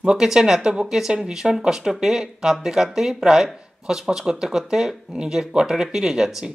বকেছেন, এত বকেছেন, ভীষণ কষ্ট পেয়ে কাঁদতে কাঁদতেই প্রায় ফচফচ করতে করতে নিজের কোয়ার্টারে ফিরে যাচ্ছি।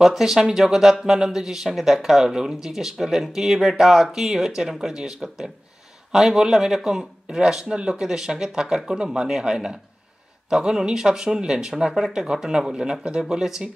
পথে স্বামী জগদাত্মানন্দজির সঙ্গে দেখা হলো। উনি জিজ্ঞেস করলেন, কি বেটা, কি হয়েছে? এরকম করে জিজ্ঞেস করতেন। আমি বললাম, এরকম র্যাশনাল লোকেদের সঙ্গে থাকার কোনো মানে হয় না। তখন উনি সব শুনলেন। শোনার পর একটা ঘটনা বললেন, আপনাদের বলেছি,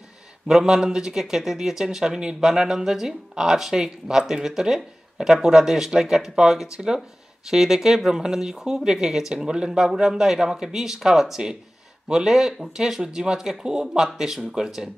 ব্রহ্মানন্দজিকে খেতে দিয়েছেন স্বামী নির্বাণানন্দজি, আর সেই ভাতের ভেতরে একটা পুরা দেশলাই কাঠি পাওয়া গেছিল। সেই দেখে ব্রহ্মানন্দজি খুব রেখে গেছেন। বললেন, বাবুরাম দা, এরা আমাকে বিষ খাওয়াচ্ছে। বলে উঠে সূর্যি মাছকে খুব মারতে শুরু করেছেন।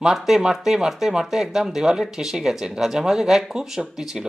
মারতে মারতে মারতে মারতে একদম দেওয়ালে ঠেসে গেছেন। রাজামাঝে গায়ে খুব শক্তি ছিল।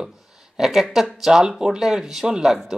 এক একটা চাল পড়লে ভীষণ লাগতো।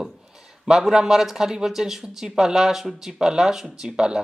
বাবুরাম মহারাজ খালি বলছেন, সূর্যি পালা সূর্যি পালা সূর্যি পালা।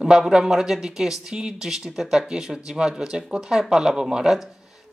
বাবুরাম মহারাজের দিকে স্থির দৃষ্টিতে তাকিয়ে সূর্যি মহারাজ বলছেন, কোথায় পালাবো মহারাজ?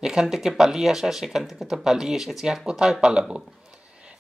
যেখান থেকে পালিয়ে আসা, সেখান থেকে তো পালিয়ে এসেছি, আর কোথায় পালাবো?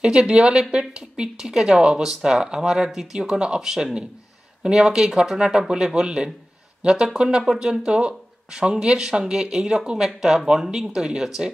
এই যে দেওয়ালে পেট ঠিক পিঠ ঠিকে যাওয়া অবস্থা, আমার আর দ্বিতীয় কোনো অপশন নেই। উনি আমাকে এই ঘটনাটা বলে বললেন, যতক্ষণ না পর্যন্ত সঙ্ঘের সঙ্গে এই রকম একটা বন্ডিং তৈরি হচ্ছে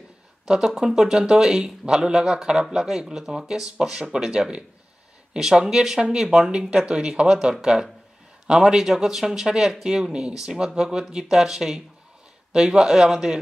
ততক্ষণ পর্যন্ত এই ভালো লাগা, খারাপ লাগা এগুলো তোমাকে স্পর্শ করে যাবে। এই সঙ্গের সঙ্গে বন্ডিংটা তৈরি হওয়া দরকার। আমার এই জগৎ সংসারে আর কেউ নেই। শ্রীমদ্ ভগবত গীতার সেই দৈব আমাদের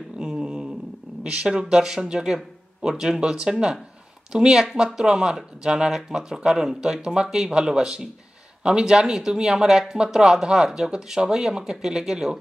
বিশ্বরূপ দর্শন যোগে অর্জুন বলছেন না, তুমি একমাত্র আমার জানার একমাত্র কারণ, তাই তোমাকেই ভালোবাসি। আমি জানি তুমি আমার একমাত্র আধার। জগতে সবাই আমাকে ফেলে গেলেও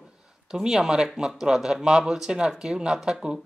তুমি আমার একমাত্র আধার। মা বলছেন, আর কেউ না থাকুক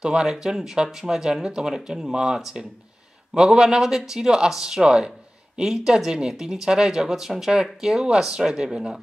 তোমার একজন সবসময় জানবে তোমার একজন মা আছেন। ভগবান আমাদের চির আশ্রয়। এইটা জেনে তিনি ছাড়াই জগৎ সংসারে কেউ আশ্রয় দেবে না।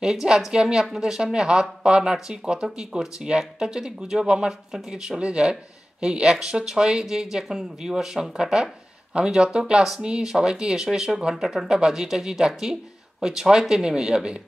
এই যে আজকে আমি আপনাদের সামনে হাত, পা নাড়ছি, কত কি করছি, একটা যদি গুজব আমার থেকে চলে যায়, এই একশো ছয় যে যখন ভিউয়ার সংখ্যাটা, আমি যত ক্লাস নিই, সবাইকে এসো এসো, ঘণ্টা টন্টা বাজি টাজি ডাকি, ওই ছয়তে নেমে যাবে।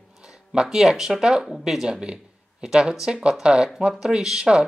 বাকি একশোটা উবে যাবে। এটা হচ্ছে কথা। একমাত্র ঈশ্বর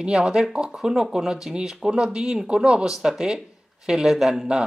তিনি আমাদের কখনো কোনো জিনিস, কোনো দিন, কোনো অবস্থাতে ফেলে দেন না।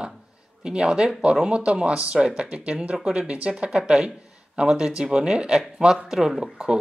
তিনি আমাদের পরমতম আশ্রয়, তাকে কেন্দ্র করে বেঁচে থাকাটাই আমাদের জীবনের একমাত্র লক্ষ্য।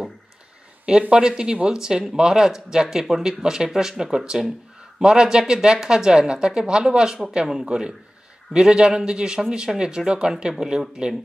এরপরে তিনি বলছেন, মহারাজ, যাকে পণ্ডিত মশাই প্রশ্ন করছেন, মহারাজ, যাকে দেখা যায় না, তাকে ভালোবাসবো কেমন করে? বীরজানন্দজি সঙ্গে সঙ্গে দৃঢ় কণ্ঠে বলে উঠলেন,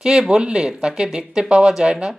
কে বললে তাকে দেখতে পাওয়া যায় না?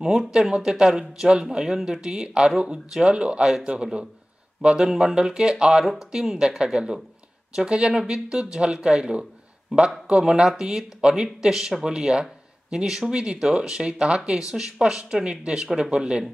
মুহূর্তের মধ্যে তার উজ্জ্বল নয়ন দুটি আরও উজ্জ্বল ও আয়ত হলো। বদনমণ্ডলকে আরক্তিম দেখা গেল। চোখে যেন বিদ্যুৎ ঝলকাইল। বাক্য মনাতীত, অনির্দেশ্য বলিয়া যিনি সুবিদিত, সেই তাহাকে সুস্পষ্ট নির্দেশ করে বললেন,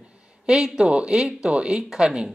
এই তো এই তো, এইখানি।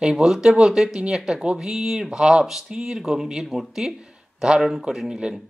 এই বলতে বলতে তিনি একটা গভীর ভাব, স্থির গম্ভীর মূর্তি ধারণ করে নিলেন।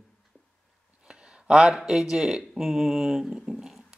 আর এই যে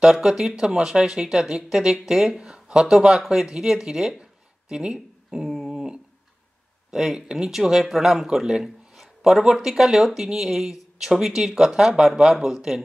তর্কতীর্থ মশাই সেইটা দেখতে দেখতে হতবাক হয়ে ধীরে ধীরে তিনি এই নিচু হয়ে প্রণাম করলেন। পরবর্তীকালেও তিনি এই ছবিটির কথা বারবার বলতেন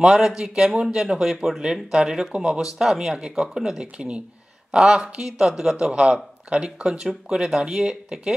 মহারাজজি কেমন যেন হয়ে পড়লেন, তার এরকম অবস্থা আমি আগে কখনো দেখিনি। আহ, কি তদ্গত ভাব! খানিক্ষণ চুপ করে দাঁড়িয়ে থেকে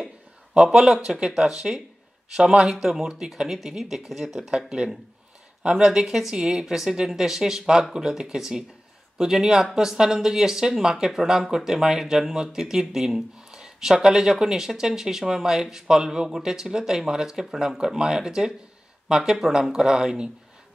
অপলক চোখে তার সেই সমাহিত মূর্তিখানি তিনি দেখে যেতে থাকলেন। আমরা দেখেছি এই প্রেসিডেন্টের শেষ ভাগগুলো দেখেছি। পূজনীয় আত্মস্থানন্দজি এসছেন, মাকে প্রণাম করতে মায়ের জন্ম তিথির দিন। সকালে যখন এসেছেন, সেই সময় মায়ের ফলভোগ উঠেছিল, তাই মহারাজকে প্রণাম করা, মহারাজের মাকে প্রণাম করা হয়নি।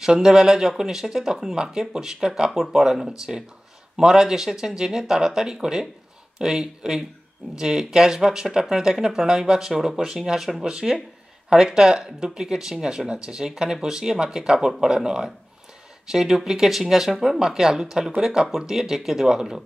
সন্ধেবেলায় যখন এসেছে, তখন মাকে পরিষ্কার কাপড় পরানো হচ্ছে। মহারাজ এসেছেন জেনে তাড়াতাড়ি করে ওই ওই যে ক্যাশ বাক্সটা আপনারা দেখেন না প্রণামী বাক্স ওর ওপর সিংহাসন বসিয়ে আরেকটা ডুপ্লিকেট সিংহাসন আছে, সেইখানে বসিয়ে মাকে কাপড় পরানো হয়। সেই ডুপ্লিকেট সিংহাসন পর মাকে আলু থালু করে কাপড় দিয়ে ঢেকে দেওয়া হলো।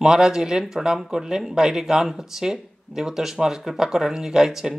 মহারাজ এলেন, প্রণাম করলেন, বাইরে গান হচ্ছে দেবতোষ মহারাজ কৃপা করানন্দী গাইছেন।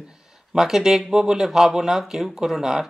মাকে দেখব বলে ভাবো না, কেউ করো না আর।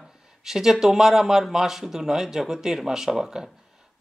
সে যে তোমার আমার মা শুধু নয়, জগতের মা সবাকার।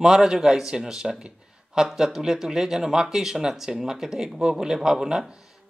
মহারাজও গাইছেন ওর সঙ্গে। হাতটা তুলে তুলে যেন মাকেই শোনাচ্ছেন, মাকে দেখব বলে ভাবো না,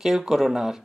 কেউ করো না আর।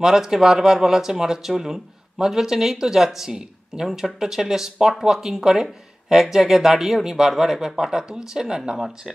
মহারাজকে বারবার বলা মহারাজ চলুন। মহারাজ বলছেন, এই তো যাচ্ছি। যেমন ছোট্ট ছেলে স্পট ওয়াকিং করে, এক জায়গায় দাঁড়িয়ে উনি বারবার একবার পাটা তুলছেন আর নামাচ্ছেন।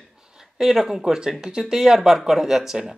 এইরকম করছেন, কিছুতেই আর বার করা যাচ্ছে না।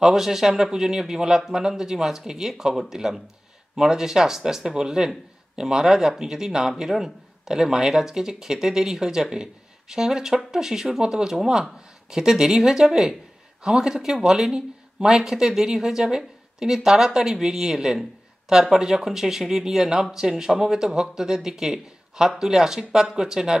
অবশেষে আমরা পূজনীয় বিমলাত্মানন্দজি মহারাজকে গিয়ে খবর দিলাম। মহারাজ এসে আস্তে আস্তে বললেন যে, মহারাজ, আপনি যদি না বেরোন, তাহলে মায়ের আজকে যে খেতে দেরি হয়ে যাবে। সে এবারে ছোট্ট শিশুর মতো বলছে, ওমা, খেতে দেরি হয়ে যাবে? আমাকে তো কেউ বলেনি, মায়ের খেতে দেরি হয়ে যাবে? তিনি তাড়াতাড়ি বেরিয়ে এলেন। তারপরে যখন সে সিঁড়ি নিয়ে নামছেন, সমবেত ভক্তদের দিকে হাত তুলে আশীর্বাদ করছেন আর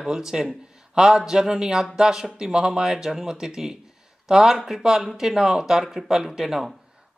বলছেন, আজ জননী আদ্যাশক্তি মহামায়ের জন্মতিথি। তার কৃপা লুটে নাও, তার কৃপা লুটে নাও।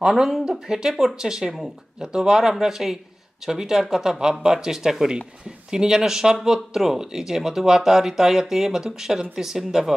আনন্দ ফেটে পড়ছে সে মুখ। যতবার আমরা সেই ছবিটার কথা ভাববার চেষ্টা করি, তিনি যেন সর্বত্র, এই যে মধুবাতা রিতায়াতে মধুক্ষরন্তি সিন্ধব,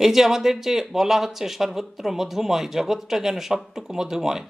এই যে আমাদের যে বলা হচ্ছে সর্বত্র মধুময়, জগৎটা যেন সবটুকু মধুময়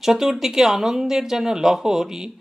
চতুর্দিকে আনন্দের যেন লহরই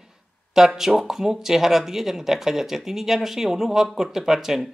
তার চোখ, মুখ, চেহারা দিয়ে যেন দেখা যাচ্ছে। তিনি যেন সেই অনুভব করতে পারছেন।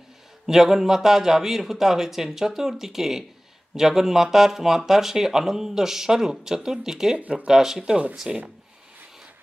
জগন্মাতা জাবির্ভূতা হয়েছেন চতুর্দিকে। জগন্মাতার মাতার সেই আনন্দ স্বরূপ চতুর্দিকে প্রকাশিত হচ্ছে।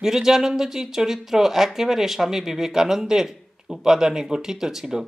বিরজানন্দজির চরিত্র একেবারে স্বামী বিবেকানন্দের উপাদানে গঠিত ছিল।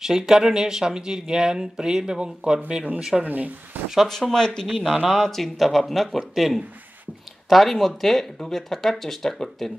সেই কারণে স্বামীজির জ্ঞান, প্রেম এবং কর্মের অনুসরণে সবসময় তিনি নানা চিন্তা ভাবনা করতেন। তারই মধ্যে ডুবে থাকার চেষ্টা করতেন।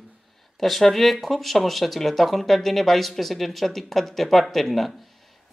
তার শরীরে খুব সমস্যা ছিল। তখনকার দিনে ভাইস প্রেসিডেন্টরা দীক্ষা দিতে পারতেন না।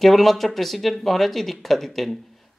কেবলমাত্র প্রেসিডেন্ট মহারাজই দীক্ষা দিতেন।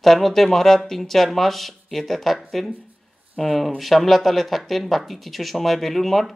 তার মধ্যে মহারাজ তিন চার মাস এতে থাকতেন শ্যামলাতালে থাকতেন, বাকি কিছু সময় বেলুন মঠ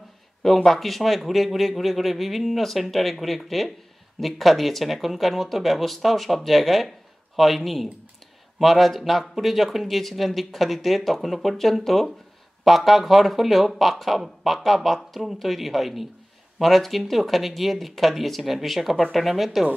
এবং বাকি সময় ঘুরে ঘুরে ঘুরে ঘুরে বিভিন্ন সেন্টারে ঘুরে ঘুরে দীক্ষা দিয়েছেন। এখনকার মতো ব্যবস্থাও সব জায়গায় হয়নি। মহারাজ নাগপুরে যখন গিয়েছিলেন দীক্ষা দিতে, তখনও পর্যন্ত পাকা ঘর হলেও পাকা পাকা বাথরুম তৈরি হয়নি। মহারাজ কিন্তু ওখানে গিয়ে দীক্ষা দিয়েছিলেন। বিশাখাপট্টনমেতেও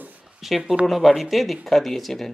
সে পুরনো বাড়িতে দীক্ষা দিয়েছিলেন।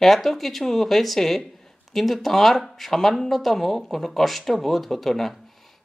এত কিছু হয়েছে, কিন্তু তার সামান্যতম কোনো কষ্ট বোধ হতো না।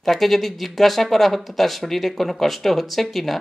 তাকে যদি জিজ্ঞাসা করা হতো তার শরীরে কোনো কষ্ট হচ্ছে কি না,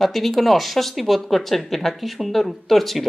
বা তিনি কোনো অস্বস্তি বোধ করছেন কি না, কি সুন্দর উত্তর ছিল।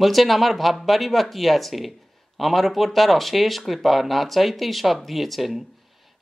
বলছেন, আমার ভাববারই বা কি আছে? আমার ওপর তার অশেষ কৃপা, না চাইতেই সব দিয়েছেন।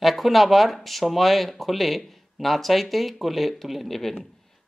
এখন আবার সময় হলে না চাইতেই কোলে তুলে নেবেন।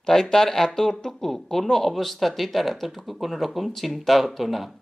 তাই তার এতটুকু কোনো অবস্থাতেই তার এতটুকু কোনো রকম চিন্তা হতো না।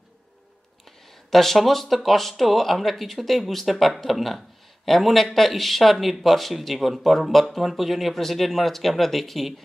তার সমস্ত কষ্ট আমরা কিছুতেই বুঝতে পারতাম না। এমন একটা ঈশ্বর নির্ভরশীল জীবন। পর বর্তমান পূজনীয় প্রেসিডেন্ট মহারাজকে আমরা দেখি,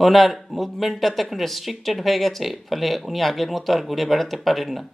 ওনার মুভমেন্টটা তো এখন রেস্ট্রিক্টেড হয়ে গেছে, ফলে উনি আগের মতো আর ঘুরে বেড়াতে পারেন না।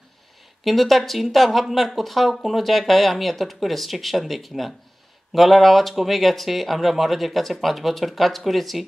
কিন্তু তার চিন্তা ভাবনার কোথাও কোনো জায়গায় আমি এতটুকু রেস্ট্রিকশন দেখি না। গলার আওয়াজ কমে গেছে, আমরা মহারাজের কাছে পাঁচ বছর কাজ করেছি।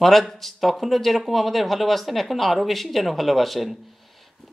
মহারাজ তখনও যেরকম আমাদের ভালোবাসতেন, এখন আরও বেশি যেন ভালোবাসেন।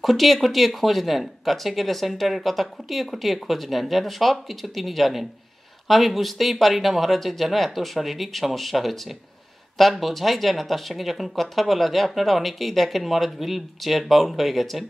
খুঁটিয়ে খুঁটিয়ে খোঁজ নেন, কাছে গেলে সেন্টারের কথা খুঁটিয়ে খুঁটিয়ে খোঁজ নেন, যেন সব কিছু তিনি জানেন। আমি বুঝতেই পারি না মহারাজের যেন এত শারীরিক সমস্যা হয়েছে। তার বোঝাই যায় না, তার সঙ্গে যখন কথা বলা যায়, আপনারা অনেকেই দেখেন মহারাজ হুইল চেয়ার বাউন্ড হয়ে গেছেন।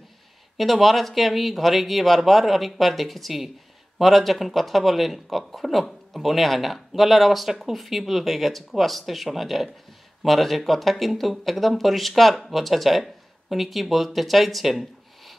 কিন্তু মহারাজকে আমি ঘরে গিয়ে বারবার অনেকবার দেখেছি মহারাজ যখন কথা বলেন, কখনো মনে হয় না। গলার আওয়াজটা খুব ফিবল হয়ে গেছে, খুব আস্তে শোনা যায়। মহারাজের কথা কিন্তু একদম পরিষ্কার বোঝা যায়, উনি কি বলতে চাইছেন।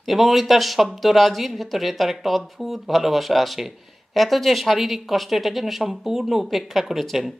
এবং উনি তার শব্দরাজির ভেতরে তার একটা অদ্ভুত ভালোবাসা আসে। এত যে শারীরিক কষ্ট, এটা যেন সম্পূর্ণ উপেক্ষা করেছেন।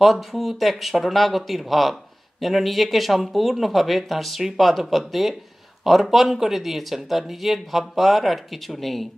অদ্ভুত এক শরণাগতির ভাব, যেন নিজেকে সম্পূর্ণভাবে তাঁর শ্রীপাদপদ্মে অর্পণ করে দিয়েছেন। তার নিজের ভাববার আর কিছু নেই।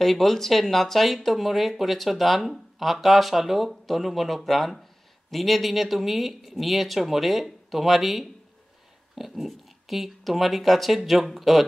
তাই বলছেন নাচাই তো মোরে করেছ দান, আকাশ, আলোক, তনু মনো প্রাণ। দিনে দিনে তুমি নিয়েছ মোরে, তোমারই, কি তোমারই কাছে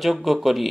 যোগ্য করি।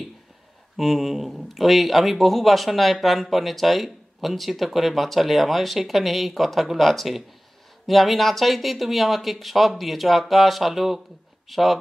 ওই আমি বহু বাসনায় প্রাণপণে চাই, বঞ্চিত করে বাঁচালে আমায়। সেখানে এই কথাগুলো আছে যে, আমি না চাইতেই তুমি আমাকে সব দিয়েছ, আকাশ, আলোক, সব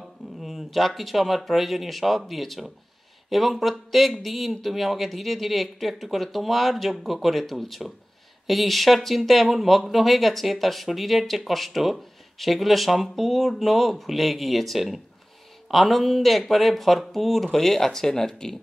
যা কিছু আমার প্রয়োজনীয় সব দিয়েছ। এবং প্রত্যেক দিন তুমি আমাকে ধীরে ধীরে একটু একটু করে তোমার যোগ্য করে তুলছ। এই যে ঈশ্বর চিন্তা এমন মগ্ন হয়ে গেছে, তার শরীরের যে কষ্ট, সেগুলো সম্পূর্ণ ভুলে গিয়েছেন। আনন্দে একবারে ভরপুর হয়ে আছেন আর কি।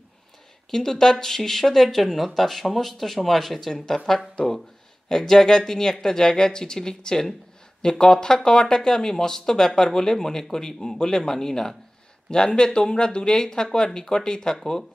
কিন্তু তার শিষ্যদের জন্য তার সমস্ত সময় সে চিন্তা থাকতো। এক জায়গায় তিনি একটা জায়গায় চিঠি লিখছেন যে, কথা কওয়াটাকে আমি মস্ত ব্যাপার বলে মনে করি, বলে মানি না। জানবে তোমরা দূরেই থাকো আর নিকটেই থাকো।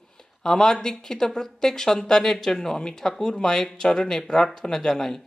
আমার দীক্ষিত প্রত্যেক সন্তানের জন্য আমি ঠাকুর মায়ের চরণে প্রার্থনা জানাই।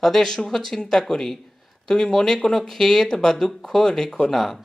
তাদের শুভ চিন্তা করি। তুমি মনে কোনো খেদ বা দুঃখ রেখো না।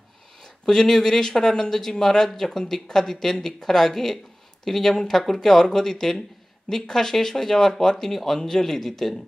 পূজনীয় বীরেশ্বরানন্দজি মহারাজ যখন দীক্ষা দিতেন, দীক্ষার আগে তিনি যেমন ঠাকুরকে অর্ঘ্য দিতেন, দীক্ষা শেষ হয়ে যাওয়ার পর তিনি অঞ্জলি দিতেন।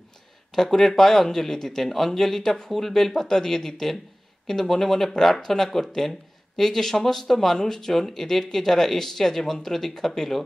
ঠাকুরের পায়ে অঞ্জলি দিতেন। অঞ্জলিটা ফুল, বেলপাতা দিয়ে দিতেন। কিন্তু মনে মনে প্রার্থনা করতেন এই যে সমস্ত মানুষজন এদেরকে যারা এসছে, আজ মন্ত্র দীক্ষা পেল,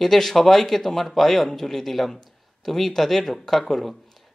এদের সবাইকে তোমার পায়ে অঞ্জলি দিলাম। তুমি তাদের রক্ষা করো।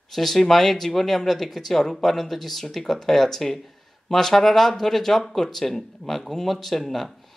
শ্রী শ্রী মায়ের জীবনে আমরা দেখেছি অরূপানন্দজি শ্রুতি কথায় আছে, মা সারা রাত ধরে জব করছেন, মা ঘুমোচ্ছেন না।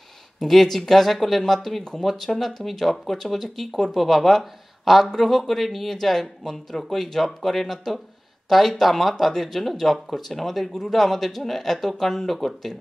গিয়ে জিজ্ঞাসা করলেন, মা, তুমি ঘুমোচ্ছ না? তুমি জব করছ? বলছে, কি করব বাবা? আগ্রহ করে নিয়ে যায় মন্ত্র, কই জব করে না তো? তাই তামা তাদের জন্য জব করছেন। আমাদের গুরুরা আমাদের জন্য এত কাণ্ড করতেন।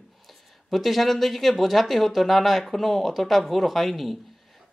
ভূতেশানন্দজিকে বোঝাতে হতো, না না এখনও অতটা ভোর হয়নি।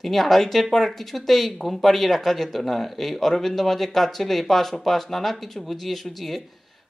তিনি আড়াইটের পর কিছুতেই ঘুম পাড়িয়ে রাখা যেত না। এই অরবিন্দ মাঝে কাজ ছিল এপাশ ওপাশ নানা কিছু বুঝিয়ে সুজিয়ে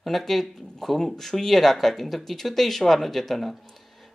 ওনাকে ঘুম শুইয়ে রাখা, কিন্তু কিছুতেই শোয়ানো যেত না।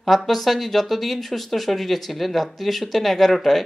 আত্মস্থানজি যতদিন সুস্থ শরীরে ছিলেন রাত্রিরে শুতেন এগারোটায়।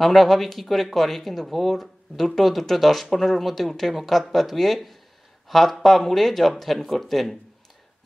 আমরা ভাবি, কি করে করে? কিন্তু ভোর দুটো দুটো দশ পনেরোর মধ্যে উঠে মুখ, হাত পা ধুয়ে হাত পা মুড়ে জব ধ্যান করতেন।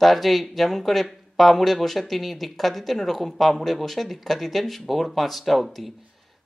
তার যেই যেমন করে পা মুড়ে বসে তিনি দীক্ষা দিতেন, ওরকম পা মুড়ে বসে দীক্ষা দিতেন ভোর পাঁচটা অবধি।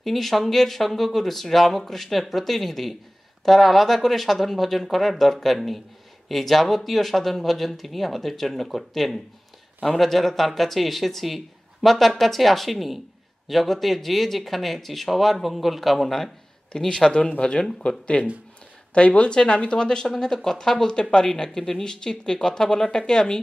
তিনি সঙ্গের সঙ্গগুরু শ্রীরামকৃষ্ণের প্রতিনিধি। তার আলাদা করে সাধন ভজন করার দরকার নেই। এই যাবতীয় সাধন ভজন তিনি আমাদের জন্য করতেন। আমরা যারা তার কাছে এসেছি বা তার কাছে আসিনি, জগতে যে যেখানে আছি, সবার মঙ্গল কামনায় তিনি সাধন ভজন করতেন। তাই বলছেন, আমি তোমাদের তো কথা বলতে পারি না, কিন্তু নিশ্চিত কথা বলাটাকে আমি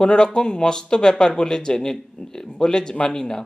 কোনো রকম মস্ত ব্যাপার বলে বলে মানি না।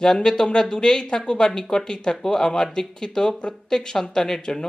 জানবে তোমরা দূরেই থাকো বা নিকটেই থাকো, আমার দীক্ষিত প্রত্যেক সন্তানের জন্য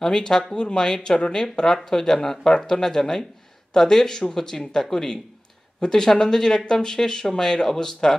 আমি ঠাকুর মায়ের চরণে প্রার্থ জানা, প্রার্থনা জানাই, তাদের শুভ চিন্তা করি। ভূতেশানন্দজির একদম শেষ সময়ের অবস্থা।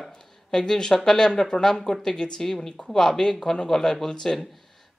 একদিন সকালে আমরা প্রণাম করতে গেছি, উনি খুব আবেগ ঘন গলায় বলছেন,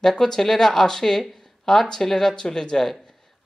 দেখো, ছেলেরা আসে আর ছেলেরা চলে যায়।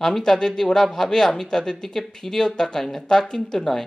আমি তাদের ওরা ভাবে আমি তাদের দিকে ফিরেও তাকাই না, তা কিন্তু নয়।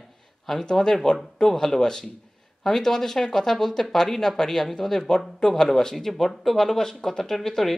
আমি তোমাদের বড্ড ভালোবাসি। আমি তোমাদের সঙ্গে কথা বলতে পারি না পারি, আমি তোমাদের বড্ড ভালোবাসি। যে বড্ড ভালোবাসি কথাটার ভেতরে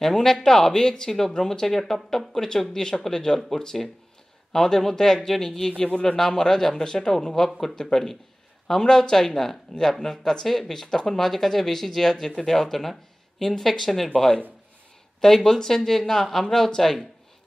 এমন একটা আবেগ ছিল ব্রহ্মচারীরা টপ টপ করে চোখ দিয়ে সকলে জল পড়ছে। আমাদের মধ্যে একজন এগিয়ে গিয়ে বলল, না মহারাজ, আমরা সেটা অনুভব করতে পারি। আমরাও চাই না যে আপনার কাছে বেশি তখন মাঝে কাছে বেশি যেতে দেওয়া হতো না ইনফেকশনের ভয়। তাই বলছেন যে, না, আমরাও চাই।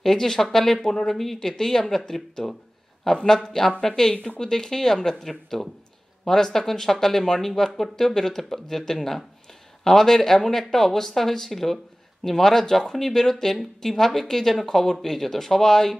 এই যে সকালে পনেরো মিনিট এতেই আমরা তৃপ্ত। আপনার আপনাকে এইটুকু দেখেই আমরা তৃপ্ত। মহারাজ তখন সকালে মর্নিং ওয়াক করতেও বেরোতে যেতেন না। আমাদের এমন একটা অবস্থা হয়েছিল যে মহারাজ যখনই বেরোতেন, কীভাবে কে যেন খবর পেয়ে যেত। সবাই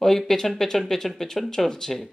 ওই পেছন পেছন পেছন পেছন চলছে।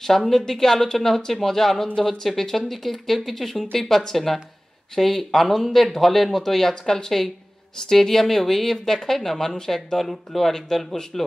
সামনের দিকে আলোচনা হচ্ছে, মজা, আনন্দ হচ্ছে, পেছন দিকে কেউ কিছু শুনতেই পাচ্ছে না। সেই আনন্দের ঢলের মতোই আজকাল সেই স্টেডিয়ামে ওয়েভ দেখায় না? মানুষ একদল উঠল আরেক দল বসল।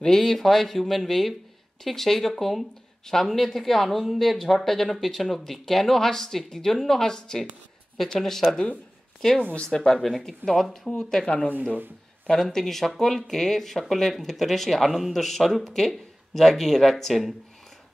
ওয়েভ হয় হিউম্যান ওয়েভ ঠিক সেই রকম সামনে থেকে আনন্দের ঝড়টা যেন পেছন অবধি। কেন হাসছে? কী জন্য হাসছে? পেছনের সাধু কেউ বুঝতে পারবে না। কিন্তু অদ্ভুত এক আনন্দ। কারণ তিনি সকলকে, সকলের ভেতরে সেই আনন্দ স্বরূপকে জাগিয়ে রাখছেন।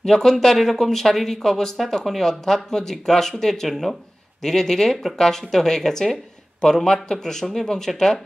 যখন তার এরকম শারীরিক অবস্থা তখন এই অধ্যাত্ম জিজ্ঞাসুদের জন্য ধীরে ধীরে প্রকাশিত হয়ে গেছে পরমার্থ প্রসঙ্গ এবং সেটা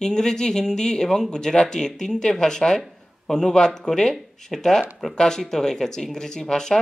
ইংরেজি, হিন্দি এবং গুজরাটি তিনটে ভাষায় অনুবাদ করে সেটা প্রকাশিত হয়ে গেছে ইংরেজি ভাষা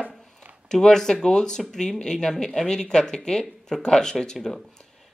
টুয়ার্ডস দ্য গোল সুপ্রিম এই নামে আমেরিকা থেকে প্রকাশ হয়েছিল।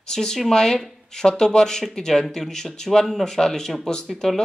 শ্রী শ্রী মায়ের শতবার্ষিকী জয়ন্তী উনিশশো চুয়ান্ন সাল এসে উপস্থিত হলো।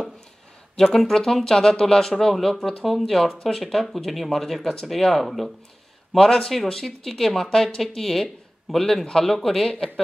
যখন প্রথম চাঁদা তোলা শুরু হলো, প্রথম যে অর্থ সেটা পূজনীয় মহারাজের কাছে দেওয়া হলো। মহারাজ সেই রসিদটিকে মাথায় ঠেকিয়ে বললেন, ভালো করে একটা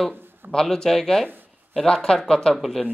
ভালো জায়গায় রাখার কথা বললেন।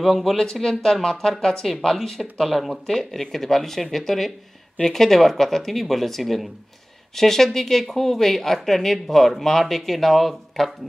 এবং বলেছিলেন, তার মাথার কাছে বালিশের তলার মধ্যে রেখে দে বালিশের ভেতরে রেখে দেওয়ার কথা তিনি বলেছিলেন। শেষের দিকে খুব এই একটা নির্ভর, মা, ডেকে নাও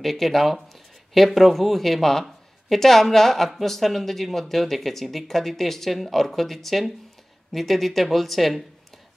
ডেকে নাও। হে প্রভু, হে মা। এটা আমরা আত্মস্থানন্দজির মধ্যেও দেখেছি। দীক্ষা দিতে এসছেন, অর্ঘ্য দিচ্ছেন, দিতে দিতে বলছেন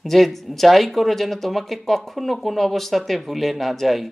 যে, যাই করো যেন তোমাকে কখনো কোনো অবস্থাতে ভুলে না যাই।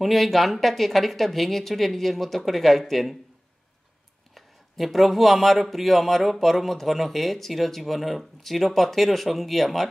উনি ওই গানটাকে খানিকটা ভেঙে চুড়ে নিজের মতো করে গাইতেন। যে প্রভু আমারও প্রিয় আমারও পরম ধন হে, চিরজীবন চিরপথেরও সঙ্গী আমার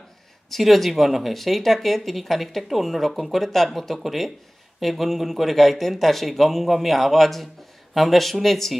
চিরজীবন হয়ে সেইটাকে তিনি খানিকটা একটু অন্যরকম করে তার মতো করে গুনগুন করে গাইতেন। তার সেই গমগমে আওয়াজ আমরা শুনেছি।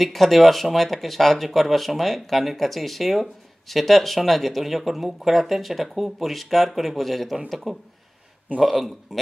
দীক্ষা দেওয়ার সময়, তাকে সাহায্য করবার সময় গানের কাছে এসেও সেটা শোনা যেত। উনি যখন মুখ ঘোরাতেন, সেটা খুব পরিষ্কার করে বোঝা যেত। উনি তো খুব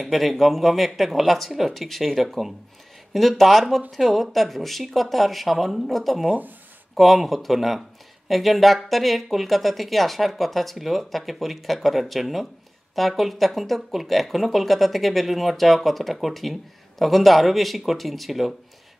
একবারে গমগমে একটা গলা ছিল, ঠিক সেই রকম। কিন্তু তার মধ্যেও তার রসিকতার সামান্যতম কম হতো না। একজন ডাক্তারের কলকাতা থেকে আসার কথা ছিল তাকে পরীক্ষা করার জন্য। তার তখন তো এখনও কলকাতা থেকে বেলুনমঠ যাওয়া কতটা কঠিন, তখন তো আরও বেশি কঠিন ছিল।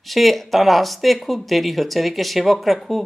সে তার আসতে খুব দেরি হচ্ছে, এদিকে সেবকরা খুব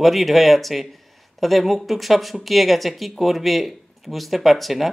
ওয়ারিড হয়ে আছে। তাদের মুখটুক সব শুকিয়ে গেছে, কি করবে বুঝতে পারছে না।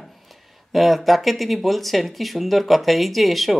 তাকে তিনি বলছেন, কি সুন্দর কথা, এই যে এসো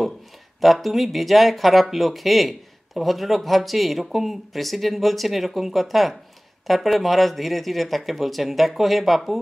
তা তুমি বেজায় খারাপ লোক, হে। তা ভদ্রলোক ভাবছে, এরকম প্রেসিডেন্ট বলছেন, এরকম কথা। তারপরে মহারাজ ধীরে ধীরে তাকে বলছেন, দেখো হে বাপু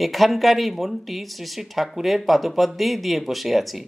এখানকার এই মনটি শ্রী শ্রী ঠাকুরের পাদপদ্মেই দিয়ে বসে আছি।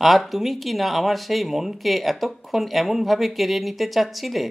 আর তুমি কি না আমার সেই মনকে এতক্ষণ এমনভাবে কেড়ে নিতে চাচ্ছিলে?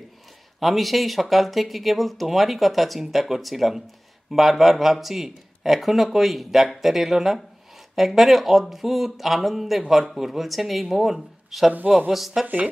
আমি সেই সকাল থেকে কেবল তোমারই কথা চিন্তা করছিলাম। বারবার ভাবছি এখনও কই ডাক্তার এলো না? একবারে অদ্ভুত আনন্দে ভরপুর, বলছেন, এই মন সর্ব অবস্থাতে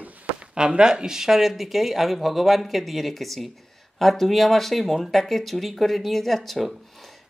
আমরা ঈশ্বরের দিকেই আমি ভগবানকে দিয়ে রেখেছি। আর তুমি আমার সেই মনটাকে চুরি করে নিয়ে যাচ্ছ।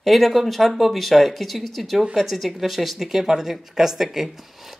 এইরকম সর্ব বিষয়ে। কিছু কিছু যোগ আছে যেগুলো শেষ দিকে মহারাজের কাছ থেকে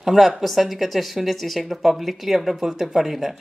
আমরা আত্মসাঞ্জির কাছে শুনেছি, সেগুলো পাবলিকলি আমরা বলতে পারি না।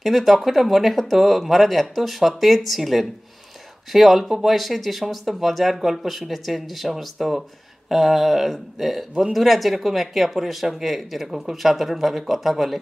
কিন্তু তখনও মনে হতো মহারাজ এত সতেজ ছিলেন। সেই অল্প বয়সে যে সমস্ত মজার গল্প শুনেছেন, যে সমস্ত বন্ধুরা যেরকম একে অপরের সঙ্গে যেরকম খুব সাধারণভাবে কথা বলে,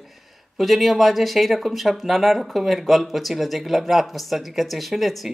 পূজনীয় মাঝে সেই রকম সব নানা রকমের গল্প ছিল যেগুলো আমরা আত্মস্থাজির কাছে শুনেছি,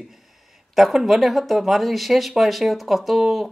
তখন মনে হতো মহারাজ শেষ বয়সে কত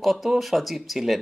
কত সজীব ছিলেন।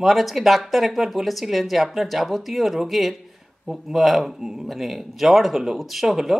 মহারাজকে ডাক্তার একবার বলেছিলেন যে আপনার যাবতীয় রোগের মানে জ্বর হলো, উৎস হলো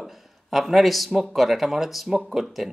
আপনার স্মোক করাটা, মহারাজ স্মোক করতেন।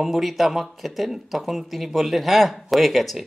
অম্বুড়ি তামাক খেতেন, তখন তিনি বললেন হ্যাঁ হয়ে গেছে।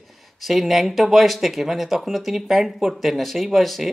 সেই ন্যাংটো বয়স থেকে মানে তখনও তিনি প্যান্ট পরতেন না, সেই বয়সে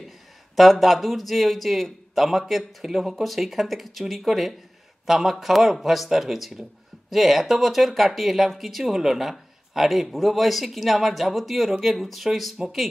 তার দাদুর যে ওই যে তামাকে থিলহকো সেইখান থেকে চুরি করে তামাক খাওয়ার অভ্যাস তার হয়েছিল। যে এত বছর কাটিয়ে এলাম, কিছু হলো না। আর এই বুড়ো বয়সে কিনা আমার যাবতীয় রোগের উৎসই স্মোকিং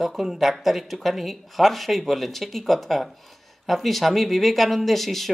তখন ডাক্তার একটুখানি হার্ষই বলেন সে কি কথা? আপনি স্বামী বিবেকানন্দের শিষ্য।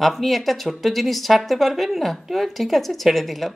আপনি একটা ছোট্ট জিনিস ছাড়তে পারবেন না? ঠিক আছে, ছেড়ে দিলাম।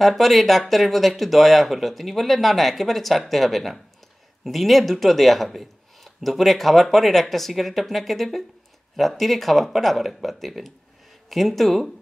তারপরে ডাক্তারের বোধ একটু দয়া হলো। তিনি বললেন, না না, একেবারে ছাড়তে হবে না। দিনে দুটো দেয়া হবে। দুপুরে খাবার পর এর একটা সিগারেট আপনাকে দেবে, রাত্রিরে খাবার পর আবার একবার দেবেন। কিন্তু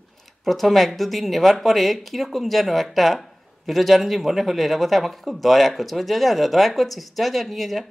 প্রথম এক দুদিন নেবার পরে কীরকম যেন একটা বিরোজানন্দজি মনে হলো, এরা বোধহয় আমাকে খুব দয়া করছে। যা যা যা, দয়া করছিস, যা যা, নিয়ে যা।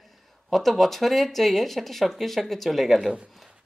অত বছরের চেয়ে সেটা সঙ্গে সঙ্গে চলে গেল।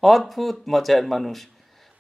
অদ্ভুত মজার মানুষ।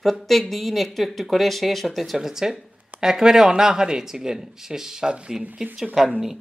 প্রত্যেক দিন একটু একটু করে শেষ হতে চলেছে। একেবারে অনাহারে ছিলেন শেষ সাত দিন, কিচ্ছু খাননি।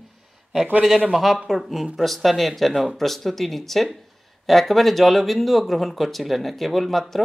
একবারে যেন মহাপ্রস্থানের যেন প্রস্তুতি নিচ্ছেন। একেবারে জলবিন্দুও গ্রহণ করছিলেন না, কেবলমাত্র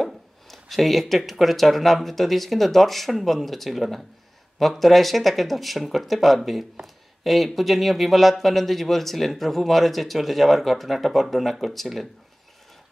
সেই একটু একটু করে চরণামৃত দিয়েছে, কিন্তু দর্শন বন্ধ ছিল না। ভক্তরা এসে তাকে দর্শন করতে পারবে। এই পূজনীয় বিমলাত্মানন্দজি বলছিলেন, প্রভু মহারাজের চলে যাওয়ার ঘটনাটা বর্ণনা করছিলেন।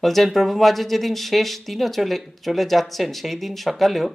বলছেন, প্রভু মহারাজের যেদিন শেষ দিনও চলে চলে যাচ্ছেন, সেই দিন সকালেও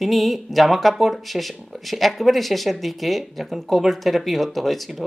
তিনি জামা কাপড় শেষ একেবারে শেষের দিকে যখন কোভিড থেরাপি হতে হয়েছিল,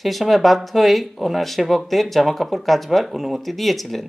সেই সময় বাধ্য হয়েই ওনার সেবকদের জামা কাপড় কাচবার অনুমতি দিয়েছিলেন।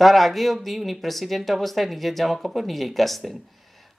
তার আগে অবধি উনি প্রেসিডেন্ট অবস্থায় নিজের জামা কাপড় নিজেই কাচতেন।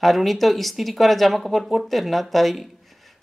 আর উনি তো ইস্ত্রি করা জামা কাপড় পরতেন না, তাই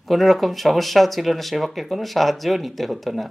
কোনো রকম সমস্যাও ছিল না সেবকের কোনো সাহায্যও নিতে হতো না।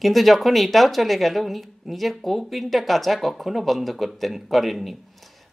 কিন্তু যখন এটাও চলে গেল, উনি নিজের কৌপিনটা কাঁচা কখনো বন্ধ করতেন, করেননি।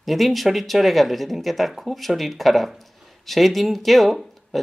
যেদিন শরীর চড়ে গেল, যেদিনকে তার খুব শরীর খারাপ, সেই দিনকেও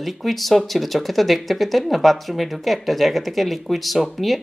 লিকুইড সোপ ছিল। চোখে তো দেখতে পেতেন না, বাথরুমে ঢুকে একটা জায়গা থেকে লিকুইড সোপ নিয়ে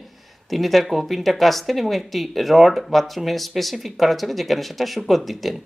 তিনি তার কৌপিনটা কাচতেন এবং একটি রড বাথরুমে স্পেসিফিক করা ছিল, যেখানে সেটা শুকর দিতেন।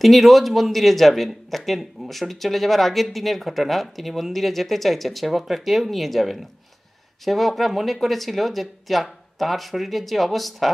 তিনি রোজ মন্দিরে যাবেন। তাকে শরীর চলে যাবার আগের দিনের ঘটনা, তিনি মন্দিরে যেতে চাইছেন, সেবকরা কেউ নিয়ে যাবেন সেবকরা মনে করেছিল যে তার শরীরের যে অবস্থা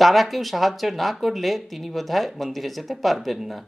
তারা কেউ সাহায্য না করলে তিনি বোধহয় মন্দিরে যেতে পারবেন না।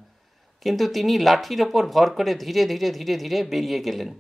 কিন্তু তিনি লাঠির ওপর ভর করে ধীরে ধীরে ধীরে ধীরে বেরিয়ে গেলেন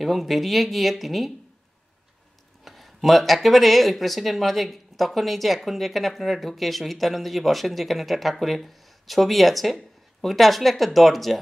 এবং বেরিয়ে গিয়ে তিনি একেবারে ওই প্রেসিডেন্ট মহারাজ তখন এই যে এখন যেখানে আপনারা ঢুকে শহীদানন্দজি বসেন, যেখানে একটা ঠাকুরের ছবি আছে, ওইটা আসলে একটা দরজা।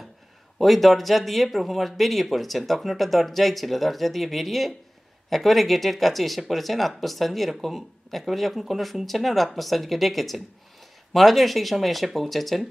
ওই দরজা দিয়ে প্রভু মাস বেরিয়ে পড়েছেন। তখন ওটা দরজাই ছিল। দরজা দিয়ে বেরিয়ে একেবারে গেটের কাছে এসে পড়েছেন, আত্মস্থান আত্মস্থানজি এরকম একেবারে যখন কোনো শুনছেন না ওরা আত্মস্থানজিকে ডেকেছেন। মহারাজও সেই সময় এসে পৌঁছেছেন।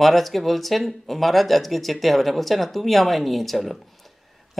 মহারাজকে বলছেন, মহারাজ, আজকে যেতে হবে না। বলছে, না, তুমি আমায় নিয়ে চলো।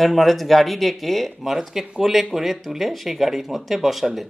মহারাজ গাড়ি ডেকে মহারাজকে কোলে করে তুলে সেই গাড়ির মধ্যে বসালেন।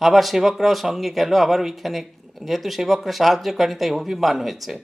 আবার সেবকরাও সঙ্গে গেল। আবার ওইখানে, যেহেতু সেবকরা সাহায্য করেনি, তাই অভিমান হয়েছে।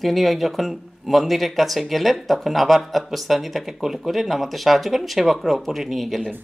তিনি ওই যখন মন্দিরের কাছে গেলেন, তখন আবার আত্মস্থানজি তাকে কোলে করে নামাতে সাহায্য করেন। সেবকরা ওপরে নিয়ে গেলেন।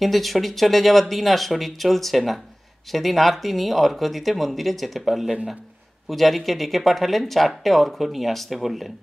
কিন্তু শরীর চলে যাওয়ার দিন আর শরীর চলছে না। সেদিন আর তিনি অর্ঘ্য দিতে মন্দিরে যেতে পারলেন না। পূজারীকে ডেকে পাঠালেন, চারটে অর্ঘ্য নিয়ে আসতে বললেন।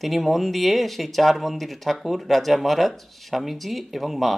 তিনি মন দিয়ে সেই চার মন্দির ঠাকুর, রাজা মহারাজ, স্বামীজি এবং মা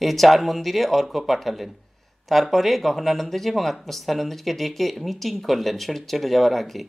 এই চার মন্দিরে অর্ঘ্য পাঠালেন। তারপরে গহনানন্দজি এবং আত্মস্থানন্দজিকে ডেকে মিটিং করলেন শরীর চলে যাওয়ার আগে।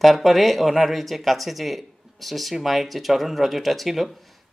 তারপরে ওনার ওই যে কাছে যে শ্রী শ্রী মায়ের যে চরণ রজটা ছিল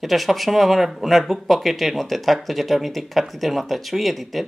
যেটা সবসময় আমার, ওনার বুক পকেটের মধ্যে থাকতো, যেটা উনি দীক্ষার্থীদের মাথায় ছুঁয়ে দিতেন,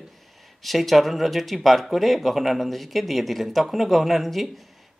সেই চরণ রজটি বার করে গহনানন্দজিকে দিয়ে দিলেন। তখনও গহনানন্দজি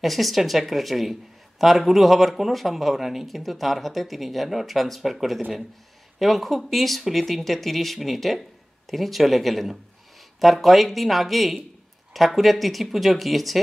অ্যাসিস্ট্যান্ট সেক্রেটারি তার গুরু হবার কোনো সম্ভাবনা নেই, কিন্তু তার হাতে তিনি যেন ট্রান্সফার করে দিলেন এবং খুব পিসফুলি তিনটে তিরিশ মিনিটে তিনি চলে গেলেন। তার কয়েকদিন আগেই ঠাকুরের তিথি পুজো গিয়েছে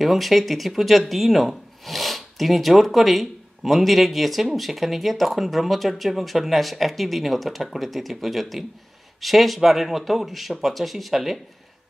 এবং সেই তিথি পুজোর দিনও তিনি জোর করেই মন্দিরে গিয়েছেন সেখানে গিয়ে তখন ব্রহ্মচর্য এবং সন্ন্যাস একই দিনে হতো ঠাকুরের তিথি পুজোর দিন। শেষবারের মতো উনিশশো পঁচাশি সালে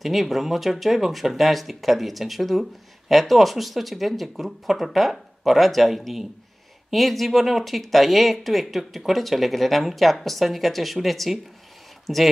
তিনি ব্রহ্মচর্য এবং সন্ন্যাস দীক্ষা দিয়েছেন। শুধু এত অসুস্থ ছিলেন যে গ্রুপ ফটোটা করা যায়নি। এর জীবনেও ঠিক তাই, এ একটু একটু একটু করে চলে গেলেন। এমনকি আত্মস্থানীর কাছে শুনেছি যে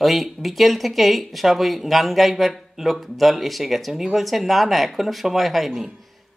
ওই বিকেল থেকেই সব ওই গান গাইবার লোক দল এসে গেছে। উনি বলছেন, না না, এখনও সময় হয়নি।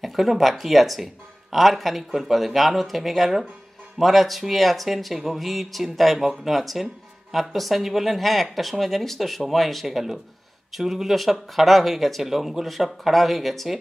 এখনও বাকি আছে। আর খানিক্ষণ পরে গানও থেমে গেল। মহারাজ শুয়ে আছেন, সেই গভীর চিন্তায় মগ্ন আছেন। আত্মস্থানজি বললেন হ্যাঁ একটা সময় জানিস তো, সময় এসে গেল। চুলগুলো সব খাড়া হয়ে গেছে, লোমগুলো সব খাড়া হয়ে গেছে।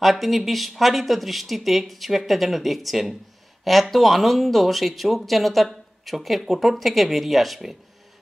আর তিনি বিস্ফারিত দৃষ্টিতে কিছু একটা যেন দেখছেন। এত আনন্দ, সেই চোখ যেন তার চোখের কোটর থেকে বেরিয়ে আসবে।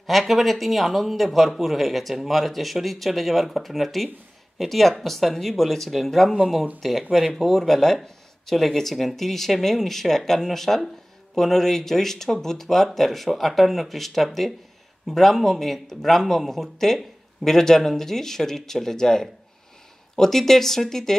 একেবারে তিনি আনন্দে ভরপুর হয়ে গেছেন। মহারাজের শরীর চলে যাওয়ার ঘটনাটি এটি আত্মস্থানজি বলেছিলেন, ব্রাহ্ম মুহূর্তে একবারে ভোরবেলায় চলে গেছিলেন। তিরিশে মে উনিশশো একান্ন সাল, পনেরোই জ্যৈষ্ঠ বুধবার তেরোশো আটান্ন খ্রিস্টাব্দে ব্রাহ্ম ব্রাহ্ম মুহূর্তে বিরজানন্দজির শরীর চলে যায়। অতীতের স্মৃতিতে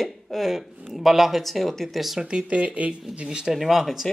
বলা হয়েছে, অতীতের স্মৃতিতে এই জিনিসটা নেওয়া হয়েছে।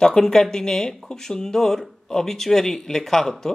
তখনকার দিনে খুব সুন্দর অবিচুয়ারি লেখা হতো।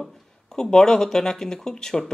খুব বড় হতো না, কিন্তু খুব ছোট।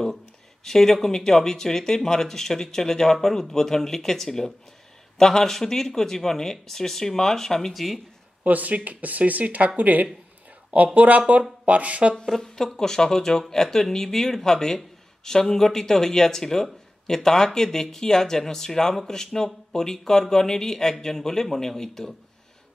সেই রকম একটি অবিচরিতে মহারাজের শরীর চলে যাওয়ার পর উদ্বোধন লিখেছিল, তাহার সুদীর্ঘ জীবনে শ্রী শ্রী মা স্বামীজি ও শ্রী শ্রী শ্রী ঠাকুরের অপরাপর পার্শ্বদ প্রত্যক্ষ সহযোগ এত নিবিড়ভাবে সংগঠিত হইয়াছিল যে তাহাকে দেখিয়া যেন শ্রীরামকৃষ্ণ পরিকরগণেরই একজন বলে মনে হইত।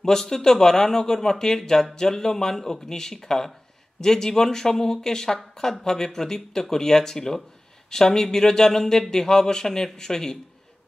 বস্তুত বরানগর মঠের জাজ্জল্যমান অগ্নিশিখা যে জীবনসমূহকে সাক্ষাৎভাবে প্রদীপ্ত করিয়াছিল স্বামী বিরজানন্দের দেহাবসানের সহিত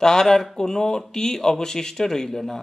তাহার আর কোনোটি অবশিষ্ট রইল না।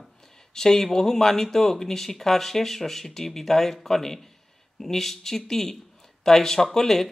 সেই বহুমানিত অগ্নিশিখার শেষ রশ্মিটি বিদায়ের ক্ষণে নিশ্চিতই তাই সকলের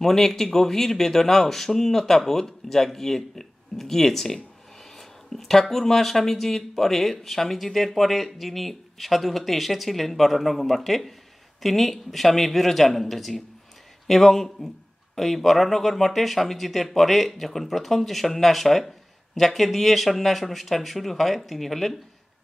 মনে একটি গভীর বেদনা ও শূন্যতা বোধ জাগিয়ে গিয়েছে। ঠাকুর মা স্বামীজির পরে, স্বামীজিদের পরে যিনি সাধু হতে এসেছিলেন বরানগর মঠে, তিনি স্বামী বিরজানন্দজি এবং ওই বরানগর মঠে স্বামীজিদের পরে যখন প্রথম যে সন্ন্যাস হয়, যাকে দিয়ে সন্ন্যাস অনুষ্ঠান শুরু হয়, তিনি হলেন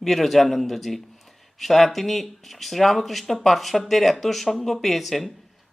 বিরজানন্দজি। তিনি শ্রীরামকৃষ্ণ পার্শ্বদের এত সঙ্গ পেয়েছেন,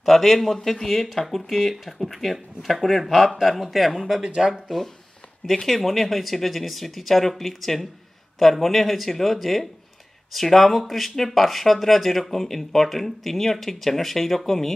তাদের মধ্যে দিয়ে ঠাকুরকে ঠাকুরকে, ঠাকুরের ভাব তার মধ্যে এমনভাবে জাগত, দেখে মনে হয়েছিল যিনি স্মৃতিচারক লিখছেন, তার মনে হয়েছিল যে শ্রীরামকৃষ্ণের পার্শ্বদরা যেরকম ইম্পর্টেন্ট তিনিও ঠিক যেন সেই রকমই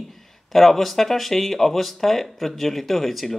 তার অবস্থাটা সেই অবস্থায় প্রজ্বলিত হয়েছিল।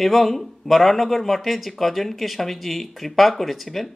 এবং বরানগর মঠে যে কজনকে স্বামীজি কৃপা করেছিলেন,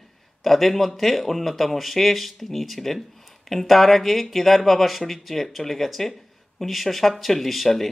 তাদের মধ্যে অন্যতম শেষ তিনি ছিলেন। কারণ তার আগে কেদার বাবার শরীর চলে গেছে উনিশশো সাতচল্লিশ সালে,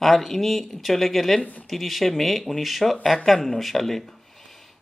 আর ইনি চলে গেলেন তিরিশে মে উনিশশো একান্ন সালে।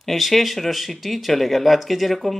এই শেষ রশ্মিটি চলে গেল। আজকে যেরকম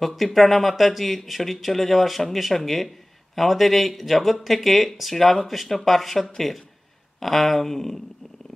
ভক্তিপ্রাণা মাতাজির শরীর চলে যাওয়ার সঙ্গে সঙ্গে আমাদের এই জগৎ থেকে শ্রীরামকৃষ্ণ পার্শ্বদের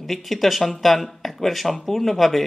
দীক্ষিত সন্তান একবারে সম্পূর্ণভাবে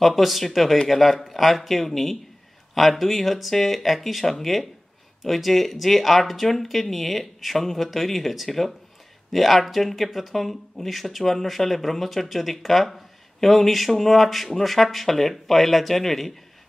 অপসৃত হয়ে গেল, আর আর কেউ নেই। আর দুই হচ্ছে একই সঙ্গে ওই যে যে আটজনকে নিয়ে সংঘ তৈরি হয়েছিল, যে আটজনকে প্রথম উনিশশো চুয়ান্ন সালে ব্রহ্মচর্য দীক্ষা এবং উনিশশো উনষাট সালের পয়লা জানুয়ারি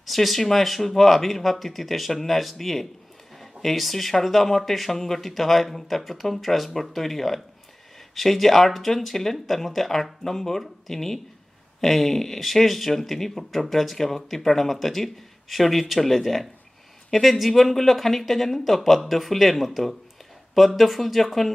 শ্রী শ্রীমায় শুভ আবির্ভাব তিথিতে সন্ন্যাস দিয়ে এই শ্রী সারদা মঠে সংগঠিত হয় এবং তার প্রথম ট্রাস্ট বোর্ড তৈরি হয়। সেই যে আটজন ছিলেন, তার মধ্যে আট নম্বর তিনি শেষজন তিনি পুত্রব্রাজিকা ভক্তি প্রাণামাতাজির শরীর চলে যায়। এদের জীবনগুলো খানিকটা জানেন তো, পদ্ম ফুলের মতো। পদ্ম ফুল যখন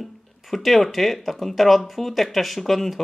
ফুটে ওঠে, তখন তার অদ্ভুত একটা সুগন্ধ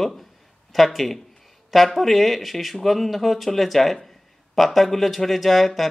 থাকে। তারপরে সেই সুগন্ধ চলে যায় পাতাগুলো ঝরে যায়, তার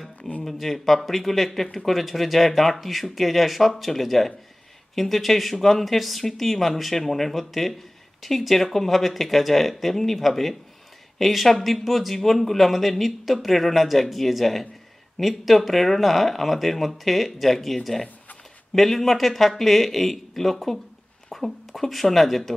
যে পাপড়িগুলো একটু একটু করে ঝরে যায়, ডাঁটি শুকিয়ে যায়, সব চলে যায়। কিন্তু সেই সুগন্ধের স্মৃতি মানুষের মনের মধ্যে ঠিক যেরকমভাবে থেকে যায়, তেমনিভাবে এইসব দিব্য জীবনগুলো আমাদের নিত্য প্রেরণা জাগিয়ে যায়। নিত্য প্রেরণা আমাদের মধ্যে জাগিয়ে যায়। বেলুন মঠে থাকলে এইগুলো খুব খুব খুব শোনা যেত।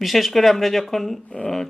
বিশেষ করে আমরা যখন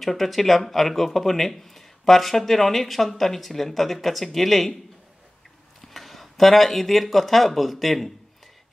ছোট ছিলাম আর ভবনে পার্শ্বদের অনেক সন্তানই ছিলেন, তাদের কাছে গেলেই তারা এদের কথা বলতেন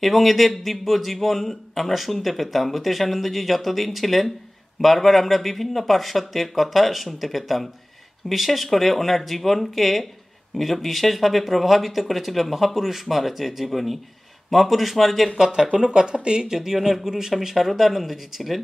এবং এদের দিব্য জীবন আমরা শুনতে পেতাম। ভূতেশানন্দজি যতদিন ছিলেন, বারবার আমরা বিভিন্ন পার্শ্বদের কথা শুনতে পেতাম। বিশেষ করে ওনার জীবনকে বিশেষভাবে প্রভাবিত করেছিল মহাপুরুষ মহারাজের জীবনী। মহাপুরুষ মহারাজের কথা, কোনো কথাতেই যদি ওনার গুরু স্বামী শারদানন্দজি ছিলেন,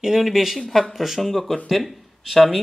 কিন্তু উনি বেশিরভাগ প্রসঙ্গ করতেন স্বামী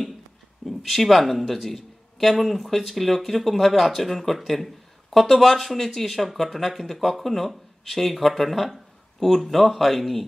শিবানন্দজির। কেমন হয়েছিল কীরকমভাবে আচরণ করতেন? কতবার শুনেছি এসব ঘটনা, কিন্তু কখনো সেই ঘটনা পূর্ণ হয়নি।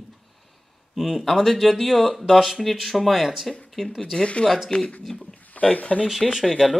আমাদের যদিও দশ মিনিট সময় আছে, কিন্তু যেহেতু আজকে এখানেই শেষ হয়ে গেল,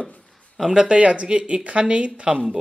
আমরা তাই আজকে এখানেই থামব।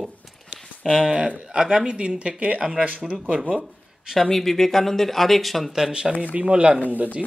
আগামী দিন থেকে আমরা শুরু করব স্বামী বিবেকানন্দের আরেক সন্তান, স্বামী বিমলানন্দজি।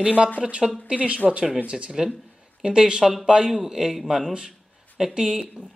ইনি মাত্র ছত্রিশ বছর বেঁচেছিলেন কিন্তু এই স্বল্পায়ু এই মানুষ একটি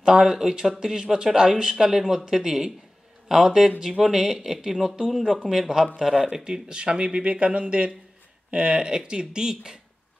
তার ওই ছত্রিশ বছর আয়ুষ্কালের মধ্যে দিয়েই আমাদের জীবনে একটি নতুন রকমের ভাবধারা, একটি স্বামী বিবেকানন্দের একটি দিক,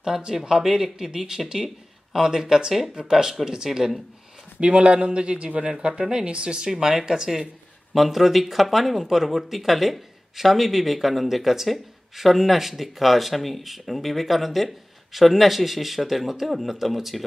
তার যে ভাবের একটি দিক সেটি আমাদের কাছে প্রকাশ করেছিলেন। বিমলানন্দজি জীবনের ঘটনায় নিশ্চয় শ্রী মায়ের কাছে মন্ত্র দীক্ষা পান এবং পরবর্তীকালে স্বামী বিবেকানন্দের কাছে সন্ন্যাস দীক্ষা, স্বামী বিবেকানন্দের সন্ন্যাসী শিষ্যদের মধ্যে অন্যতম ছিল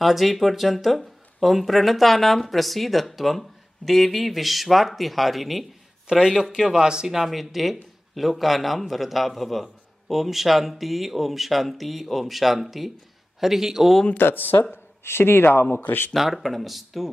আজ এই পর্যন্ত ওম প্রণতানাম প্রসীদত্বম দেবী বিশ্বার্তিহারিণী त्रैलोक्यवासिनामिड्डे लोकानां वरदा भव ओम शांति ओम शांति ओम शांति हरि ओम तत्सत श्री रामकृष्णार्पणमस्तु